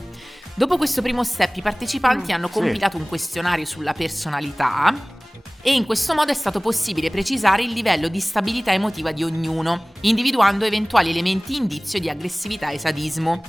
Dopo questo primo step i partecipanti hanno sì. compilato un questionario sulla personalità e in questo modo è stato possibile precisare il livello di stabilità emotiva di ognuno, individuando eventuali elementi indizio di aggressività e sadismo.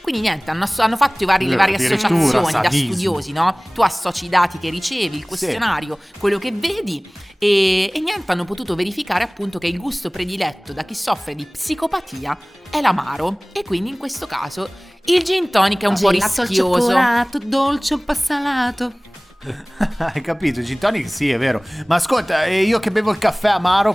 Quindi niente, hanno, hanno fatto i vari- le Eh, varie associazioni da sadismo. studiosi, no? Tu associ i dati che ricevi, il questionario, quello che vedi e, e niente, hanno potuto verificare appunto che il gusto prediletto da chi soffre di psicopatia è l'amaro e quindi in questo caso il gin tonic è un po' Gelato al rischioso. cioccolato, dolce un po' salato. Hai capito? Gin tonic sì, è vero. Ma ascolta, eh, io che bevo il caffè amaro,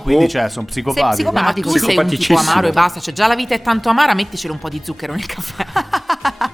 quindi Oh. cioè, sono Sei psicopatico. psicopatico, ma tu sei un tipo amaro e basta, cioè già la vita è tanto amara, metticelo un po' di zucchero nel caffè.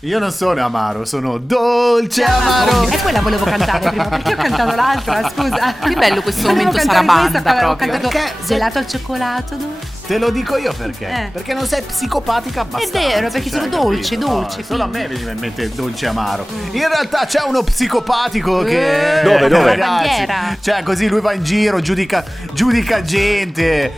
Io non sono amaro, sono dolce amaro. E quella volevo cantare prima, perché ho cantato l'altra, scusa. Che bello questo Volevo momento sarabanda proprio. cantato Perché? Gelato al cioccolato. dove- Te lo dico io perché. Eh. Perché non sei psicopatica abbastanza. vero, perché cioè, sono dolce, capito? dolce, No, solo a me viene in mente dolce amaro. In realtà c'è uno psicopatico Eh. che. Dove, dove? Ragazzi, cioè, così lui va in giro, giudica, giudica gente,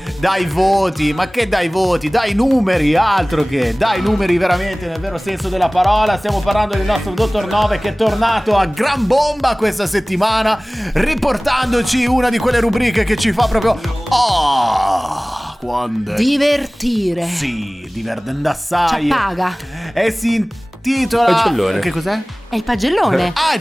dai voti. Ma che dai voti? Dai numeri, altro che. Dai numeri veramente nel vero senso della parola. Stiamo parlando del nostro Dottor 9 che è tornato a gran bomba questa settimana, riportandoci una di quelle rubriche che ci fa proprio. Oh! Quando. Divertire. Sì, divertendo assai. Ci paga. E si intitola. Pagellone. Che cos'è? È il pagellone. Ah, il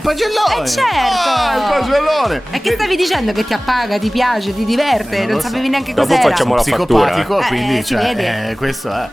pagellone! Eh, certo. Ah, il pagellone! E che stavi dicendo che ti appaga, ti piace, ti diverte? Eh, non non lo so. sapevi neanche Dopo cos'era. facciamo la psicopatico, fattura, eh. quindi Eh, si cioè, eh, questo è.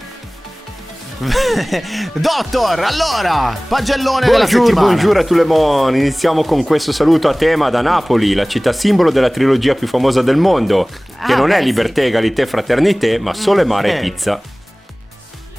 Dottor, allora, pagellone della Buongiorno, settimana. buongiorno a tout le monde. Iniziamo con questo saluto a tema da Napoli, la città simbolo della trilogia più famosa del mondo, che Ah, non è beh, sì. libertà, egalité, fraternité, ma sole, mare Eh. e pizza.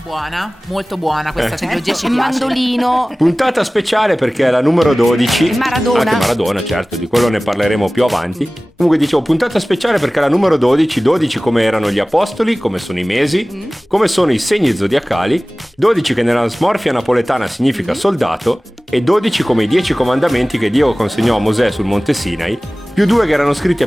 Buona, molto buona questa Eh. trilogia ci Il piace. mandolino. Puntata speciale perché è la numero 12. E Maradona. Anche Maradona, certo, di quello ne parleremo più avanti. Comunque dicevo, puntata speciale perché è la numero 12, 12 come erano gli apostoli, come sono i mesi, come sono i segni zodiacali, 12 che nella smorfia napoletana significa soldato e 12 come i 10 comandamenti che Dio consegnò a Mosè sul monte Sinai, più due che erano scritti a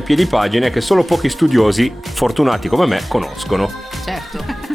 piedi pagina e che solo pochi studiosi, fortunati come me, conoscono. Certo.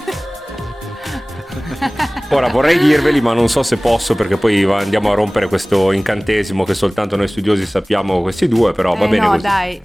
Ora vorrei dirveli, ma non so se posso perché poi va- andiamo a rompere questo incantesimo che soltanto noi studiosi sappiamo questi due, però va Eh, bene no, così. dai.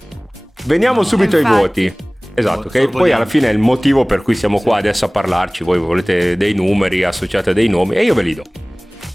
Veniamo subito ai infatti. voti. Esatto, che poi alla fine è il motivo per cui siamo qua adesso a parlarci. Voi volete dei numeri, associate a dei nomi e io ve li do.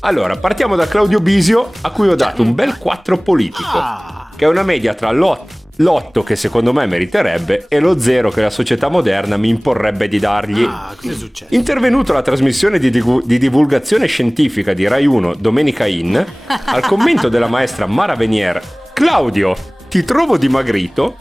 Allora, partiamo da Claudio Bisio, a cui ho dato un bel 4 politico, Ah. che è una media tra l'ot- l'8 che secondo me meriterebbe e lo 0 che la società moderna mi imporrebbe di dargli. Ah, cosa è successo? Intervenuto alla trasmissione di, divu- di divulgazione scientifica di Rai 1 Domenica In, al commento della maestra Mara Venier, Claudio, ti trovo dimagrito,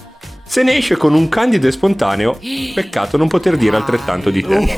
se ne esce con un candido e spontaneo, peccato non poter dire altrettanto di te.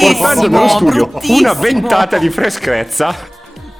Portando nello studio una ventata di freschezza.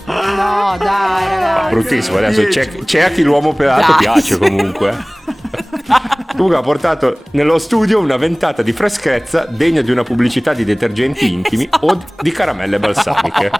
No, dai, ragazzi. Bruttissimo, adesso c'è, c'è a chi l'uomo pelato Dai. piace comunque. Comunque ha portato nello studio una ventata di freschezza degna di una pubblicità di detergenti intimi o di caramelle balsamiche.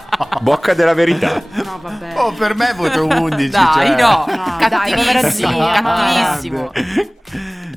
Bocca della verità. No, vabbè. Oh, per me voto 11. Dai, cioè. no, No, dai, cattivissimo, zia. cattivissimo.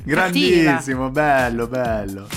Grandissimo, bello, bello.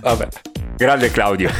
Vabbè, grande Claudio.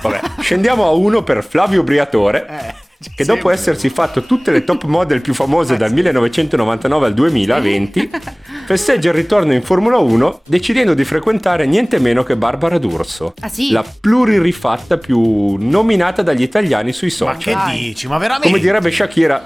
Vabbè, scendiamo a uno per Flavio Briatore. Eh, Che dopo essersi fatto tutte le top model più famose dal 1999 al 2020, festeggia il ritorno in Formula 1 decidendo di frequentare niente meno che Barbara D'Urso, Ah, sì? la pluririfatta più nominata dagli italiani sui Ma che social. dici? Ma veramente? Come direbbe Shakira,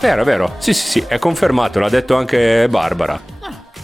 vero, vero, sì, sì, sì, è confermato, l'ha detto anche Barbara.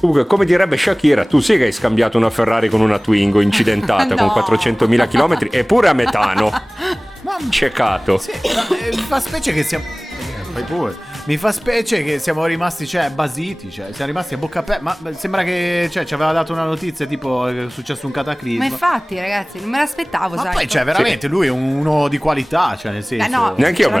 Comunque, come direbbe Shakira, tu sì che hai scambiato una Ferrari con una Twingo incidentata No. con 400.000 km eppure a metano. Ciecato. Sì, ma, eh, mi fa specie che siamo. eh, Fai pure. Mi fa specie che siamo rimasti, cioè, basiti, cioè, siamo rimasti a bocca aperta. Ma ma sembra che, cioè, ci aveva dato una notizia tipo che è successo un cataclisma. Ma infatti, ragazzi, non me l'aspettavo, Ma sai. poi, cioè, veramente, lui è uno di qualità, cioè, nel senso. Eh, no, Neanche io me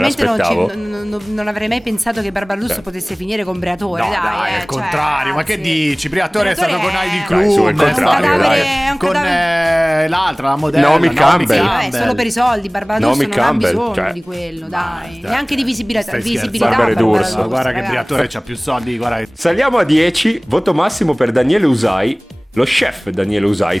l'aspettavo. Non, non- non avrei mai pensato che Barbarusso Cioè. potesse finire con Briatore. No, dai, dai, eh, al cioè, contrario, ma che dici? Briatore è stato con Briatore Heidi è- Dai, su, Klum, il è stato contrario, con- dai. È un con cadavere- eh, l'altra, la modella Naomi Campbell. Vabbè, solo per i soldi, Barbarusso Naomi non Campbell, ha bisogno cioè. di quello, dai. dai, Neanche di visibilità, stai visibilità Barbarusso, D'Urso. Guarda che. Briatore c'ha più soldi, guarda. Saliamo a 10, voto massimo per Daniele Usai, lo chef Daniele Usai,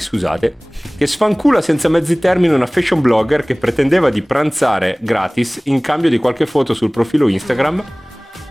scusate, che sfancula senza mezzi termini una fashion blogger che pretendeva di pranzare gratis in cambio di qualche foto sul profilo Instagram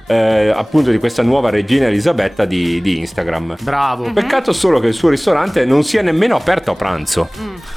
eh, appunto di questa nuova regina Elisabetta di, di Instagram. Bravo. Peccato solo che il suo ristorante non sia nemmeno aperto a pranzo,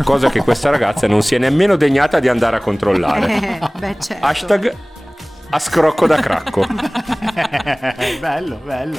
cosa che questa ragazza non si è nemmeno degnata di andare a controllare. Eh, beh, certo. Hashtag a scrocco da cracco. bello, bello.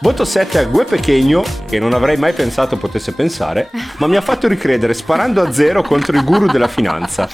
Voto 7 a Gue Pechegno, che non avrei mai pensato potesse pensare, ma mi ha fatto ricredere sparando a zero contro i guru della finanza.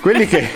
Quelli che...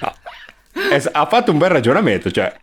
No. Es- ha fatto un bel ragionamento, cioè...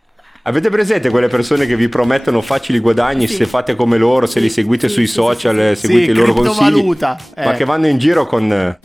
Avete presente quelle persone che vi promettono facili guadagni se fate come loro, se li seguite sui social, seguite Sì, i loro consigli, eh. ma che vanno in giro con...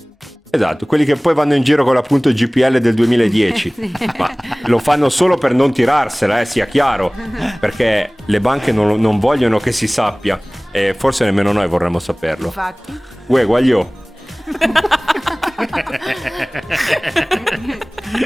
Esatto, quelli che poi vanno in giro con l'appunto GPL del 2010, ma lo fanno solo per non tirarsela, eh, sia chiaro, perché le banche non, non vogliono che si sappia e forse nemmeno noi vorremmo saperlo. Infatti. Uè, guagliò.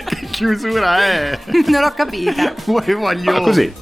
Che chiusura è? non l'ho capita. Vuoi voglio. Ah, così.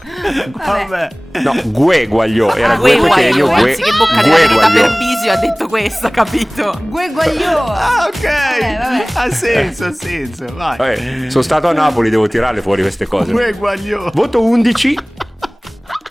Vabbè. No, gue guagliò, era Ah, gue Gue Guagliò, gue, anziché bocca gue della guagliò. per Bisio ha detto questo, capito? Gue Guagliò. Ah, ok. vabbè. Ha senso, ha senso. Vai. Vabbè, sono stato a Napoli, devo tirarle fuori queste cose. Gue guagliò. Voto 11.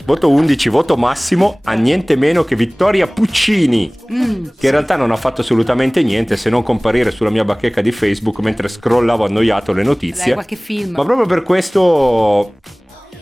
Voto 11, voto massimo a niente meno che Vittoria Puccini, Mm. che in realtà non ha fatto assolutamente niente se non comparire sulla mia bacheca di Facebook mentre scrollavo annoiato le Dai, notizie. qualche film. Ma proprio per questo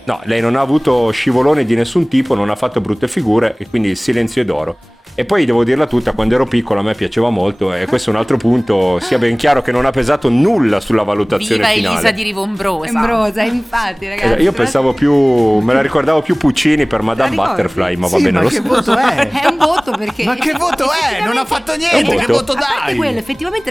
No, lei non ha avuto scivoloni di nessun tipo, non ha fatto brutte figure e quindi il silenzio è d'oro. E poi devo dirla tutta, quando ero piccolo a me piaceva molto e questo è un altro punto, sia ben chiaro che non ha pesato nulla sulla valutazione Viva finale. Elisa di Rivombrosa. Ambrosa, infatti, ragazzi. Eh, Io pensavo più, me la ricordavo più Puccini per Madame? Butterfly, ma va Sì, bene ma lo che so. voto è? È un voto perché. Ma che voto è? Non ha fatto niente, che voto. voto A parte dai? quello, effettivamente,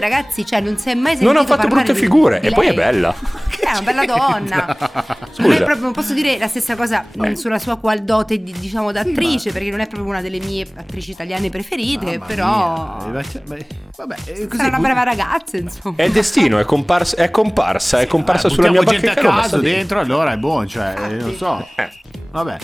ragazzi, cioè, non si è mai sentito Non ha fatto brutte di- figure di e poi è bella. È una bella donna. Non Scusa. è proprio, non posso dire la stessa cosa mh, sulla sua qual dote di- diciamo d'attrice, perché non è proprio una delle mie attrici italiane preferite, Mamma però mia. Eh, beh, Vabbè, eh, così sarà una brava ragazza, insomma. È il destino, è comparsa, è comparsa, è comparsa eh, sulla mia gente bacheca. a caso dentro, allora è buono, cioè, eh, non so. Eh. Vabbè.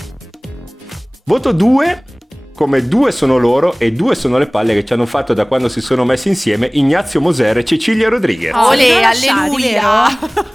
Voto 2, come due sono loro e due sono le palle che ci hanno fatto da quando si sono messi insieme Ignazio Moser e Cecilia Rodriguez. Oh, lasciati, alleluia.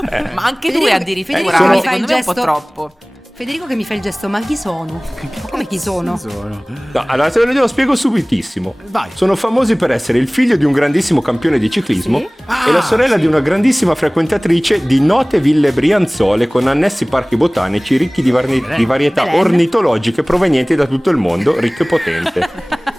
Eh. Ma anche due addirittura, Federico Sono- mi fa il secondo me è un po' troppo. Federico che mi fa il gesto, ma chi sono? Ma come chi sono? Sono. No, allora te lo spiego subitissimo. Vai. Sono famosi per essere il figlio di un grandissimo campione di ciclismo Sì. e la Ah, sorella sì. di una grandissima frequentatrice di note ville brianzole con annessi parchi botanici ricchi di, varni- di varietà Belen. ornitologiche provenienti da tutto il mondo, ricco e potente.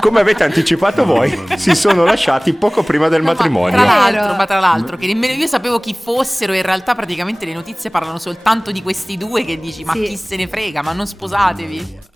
come avete anticipato voi, si sono lasciati poco prima del No, ma matrimonio. Tra l'altro, ma tra l'altro, che nemmeno io sapevo chi fossero. In realtà, praticamente le notizie parlano soltanto di questi due. Che dici, ma Sì. chi se ne frega? Ma non sposatevi.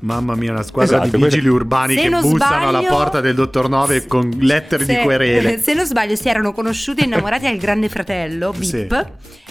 Mamma mia, una squadra Esatto, di vigili urbani Se che bussano alla sbaglio- porta del dottor Nove con lettere di Se- querele. Se non sbaglio, si erano conosciuti e innamorati al grande fratello, Bip. Sì.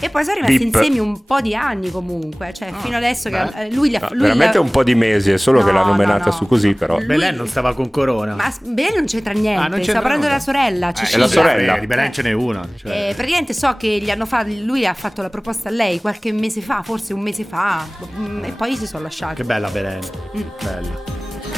E poi sono rimasti Bip. insieme un po' di anni comunque. Cioè, fino adesso che beh. eh, lui li ha. No, lui veramente l'ha- un po' di mesi, è solo che No, l'hanno no, menata no. su così, però. Lui- Belen non stava con Corona. Ma Belen non c'entra niente. Ah, non c'entra Stavo parlando della sorella. Eh, Cecilia. la sorella. Di Belen ce n'è una. Cioè. Eh, praticamente so che gli hanno fatto. Lui ha fatto la proposta a lei qualche mese fa, forse un mese fa. mm, E poi si sono lasciati. Che bella Belen. Mm. Bella.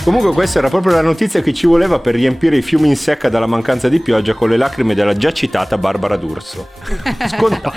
Comunque questa era proprio la notizia che ci voleva per riempire i fiumi in secca dalla mancanza di pioggia con le lacrime della già citata Barbara D'Urso. Scontato.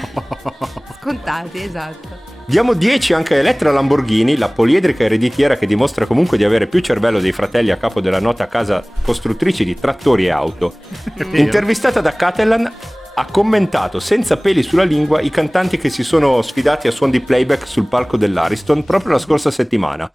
Scontati, esatto. Diamo 10 anche a Elettra Lamborghini, la poliedrica ereditiera che dimostra comunque di avere più cervello dei fratelli a capo della nota casa costruttrice di trattori e auto. Intervistata da Catalan, ha commentato senza peli sulla lingua i cantanti che si sono sfidati a suon di playback sul palco dell'Ariston proprio la scorsa settimana.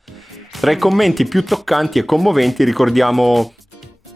Tra i commenti più toccanti e commoventi ricordiamo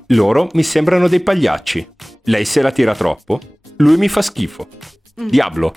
loro mi sembrano dei pagliacci. Lei se la tira troppo. Lui mi fa schifo. Diablo.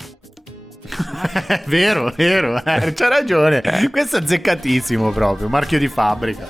Vero, vero. eh, C'ha ragione. Questo è azzeccatissimo proprio. Marchio di fabbrica.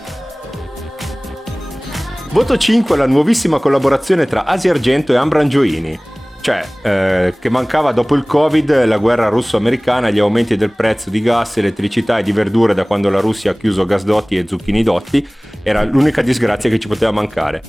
Voto 5 la nuovissima collaborazione tra Asia Argento e Ambran Gioini. Cioè, eh, che mancava dopo il Covid, la guerra russo-americana, gli aumenti del prezzo di gas, elettricità e di verdure da quando la Russia ha chiuso gasdotti e zucchini dotti, era l'unica disgrazia che ci poteva mancare.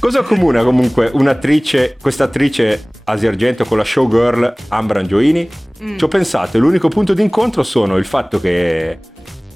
Cosa accomuna comunque un'attrice, questa attrice Asia Argento con la showgirl Ambran Gioini? Ci ho pensato l'unico punto d'incontro sono il fatto che eh,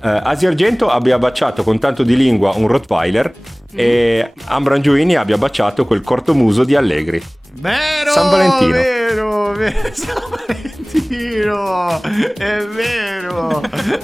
Asia Argento abbia baciato con tanto di lingua un Rottweiler e Ambrangiuini abbia baciato quel cortomuso di Allegri. Vero, San Valentino. Vero, vero, San Valentino. È vero.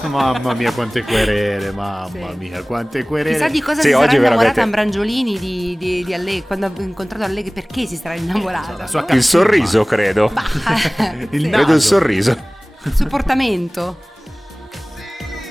mamma mia, quante querele, mamma mia, quante querele. Chissà di cosa Sì, si sarà innamorata veramente- Ambrangiolini di, di, di Allegri, quando ha incontrato Allegri, perché si sarà innamorata? sua Il sorriso, credo. Il Credo il sorriso. Il suo portamento.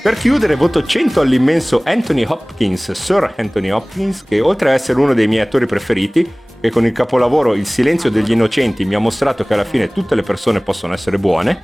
Per chiudere, voto 100 all'immenso Anthony Hopkins, Sir Anthony Hopkins, che oltre a essere uno dei miei attori preferiti, che con il capolavoro Il silenzio degli innocenti mi ha mostrato che alla fine tutte le persone possono essere buone,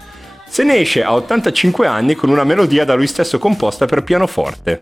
se ne esce a 85 anni con una melodia da lui stesso composta per pianoforte.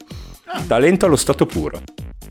Talento allo stato puro.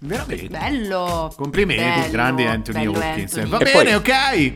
Veramente. Bello. Complimenti, Bello, grandi Anthony bello Hopkins. Anthony. Va E bene, poi- ok.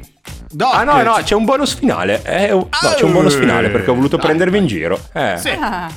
Doc, Ah no, no, c'è un bonus finale. Eh, no, c'è un bonus finale perché ho voluto Dai, prendervi in giro. Eh. Sì. Ah,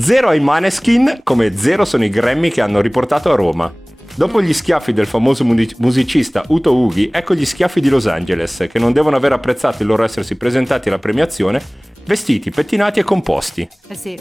Zero ai Maneskin, come zero sono i Grammy che hanno riportato a Roma. Dopo gli schiaffi del famoso musicista Uto Ughi, ecco gli schiaffi di Los Angeles, che non devono aver apprezzato il loro essersi presentati alla premiazione, vestiti, pettinati e composti. eh sì.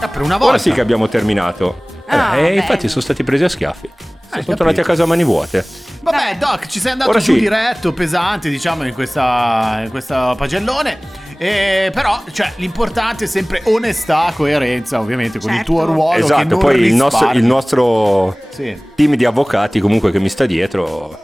Ah, per una volta. Ora sì che abbiamo terminato. Eh, Ah, e bene. infatti sono stati presi a schiaffi. sono capito. tornati a casa a mani vuote. Vabbè, Doc, ci sei andato Ora giù sì. diretto, pesante, diciamo, in questa, in questa pagellone. E però, cioè, l'importante è sempre onestà, coerenza, ovviamente, con il Certo. tuo ruolo. che esatto, non poi il nostro, il nostro Sì, team di avvocati comunque che mi sta dietro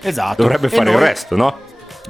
esatto. dovrebbe fare il noi- resto, no?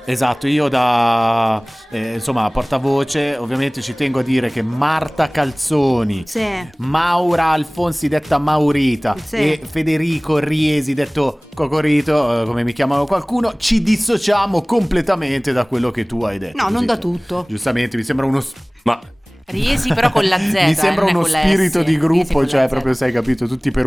Esatto, io da eh, insomma portavoce ovviamente ci tengo a dire che Marta Calzoni, Sì. Maura Alfonsi detta Maurita Sì. e Federico Riesi detto Cocorito, eh, come mi chiamano qualcuno, ci dissociamo completamente da quello che tu hai detto. No, non Così, da tutto. Giustamente, mi sembra uno Ma Riesi però con la Z. mi sembra eh, non uno spirito S. di gruppo, cioè proprio sai capito, tutti per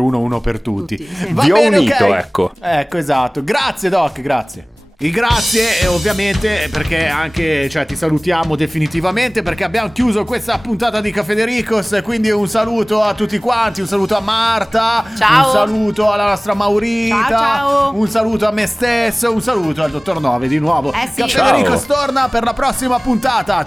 uno, uno per tutti. Tutti, sì. Vi ho unito, ok. ecco. Ecco, esatto. Grazie Doc, grazie. Il grazie e ovviamente perché anche cioè, ti salutiamo definitivamente perché abbiamo chiuso questa puntata di Cafedericos quindi un saluto a tutti quanti, un saluto a Marta, Ciao. un saluto alla nostra Maurita, Ciao, ciao. un saluto a me stesso, un saluto al dottor Nove di nuovo. Eh sì. Cafedericos torna per la prossima puntata.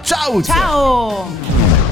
Ciao! Ciao.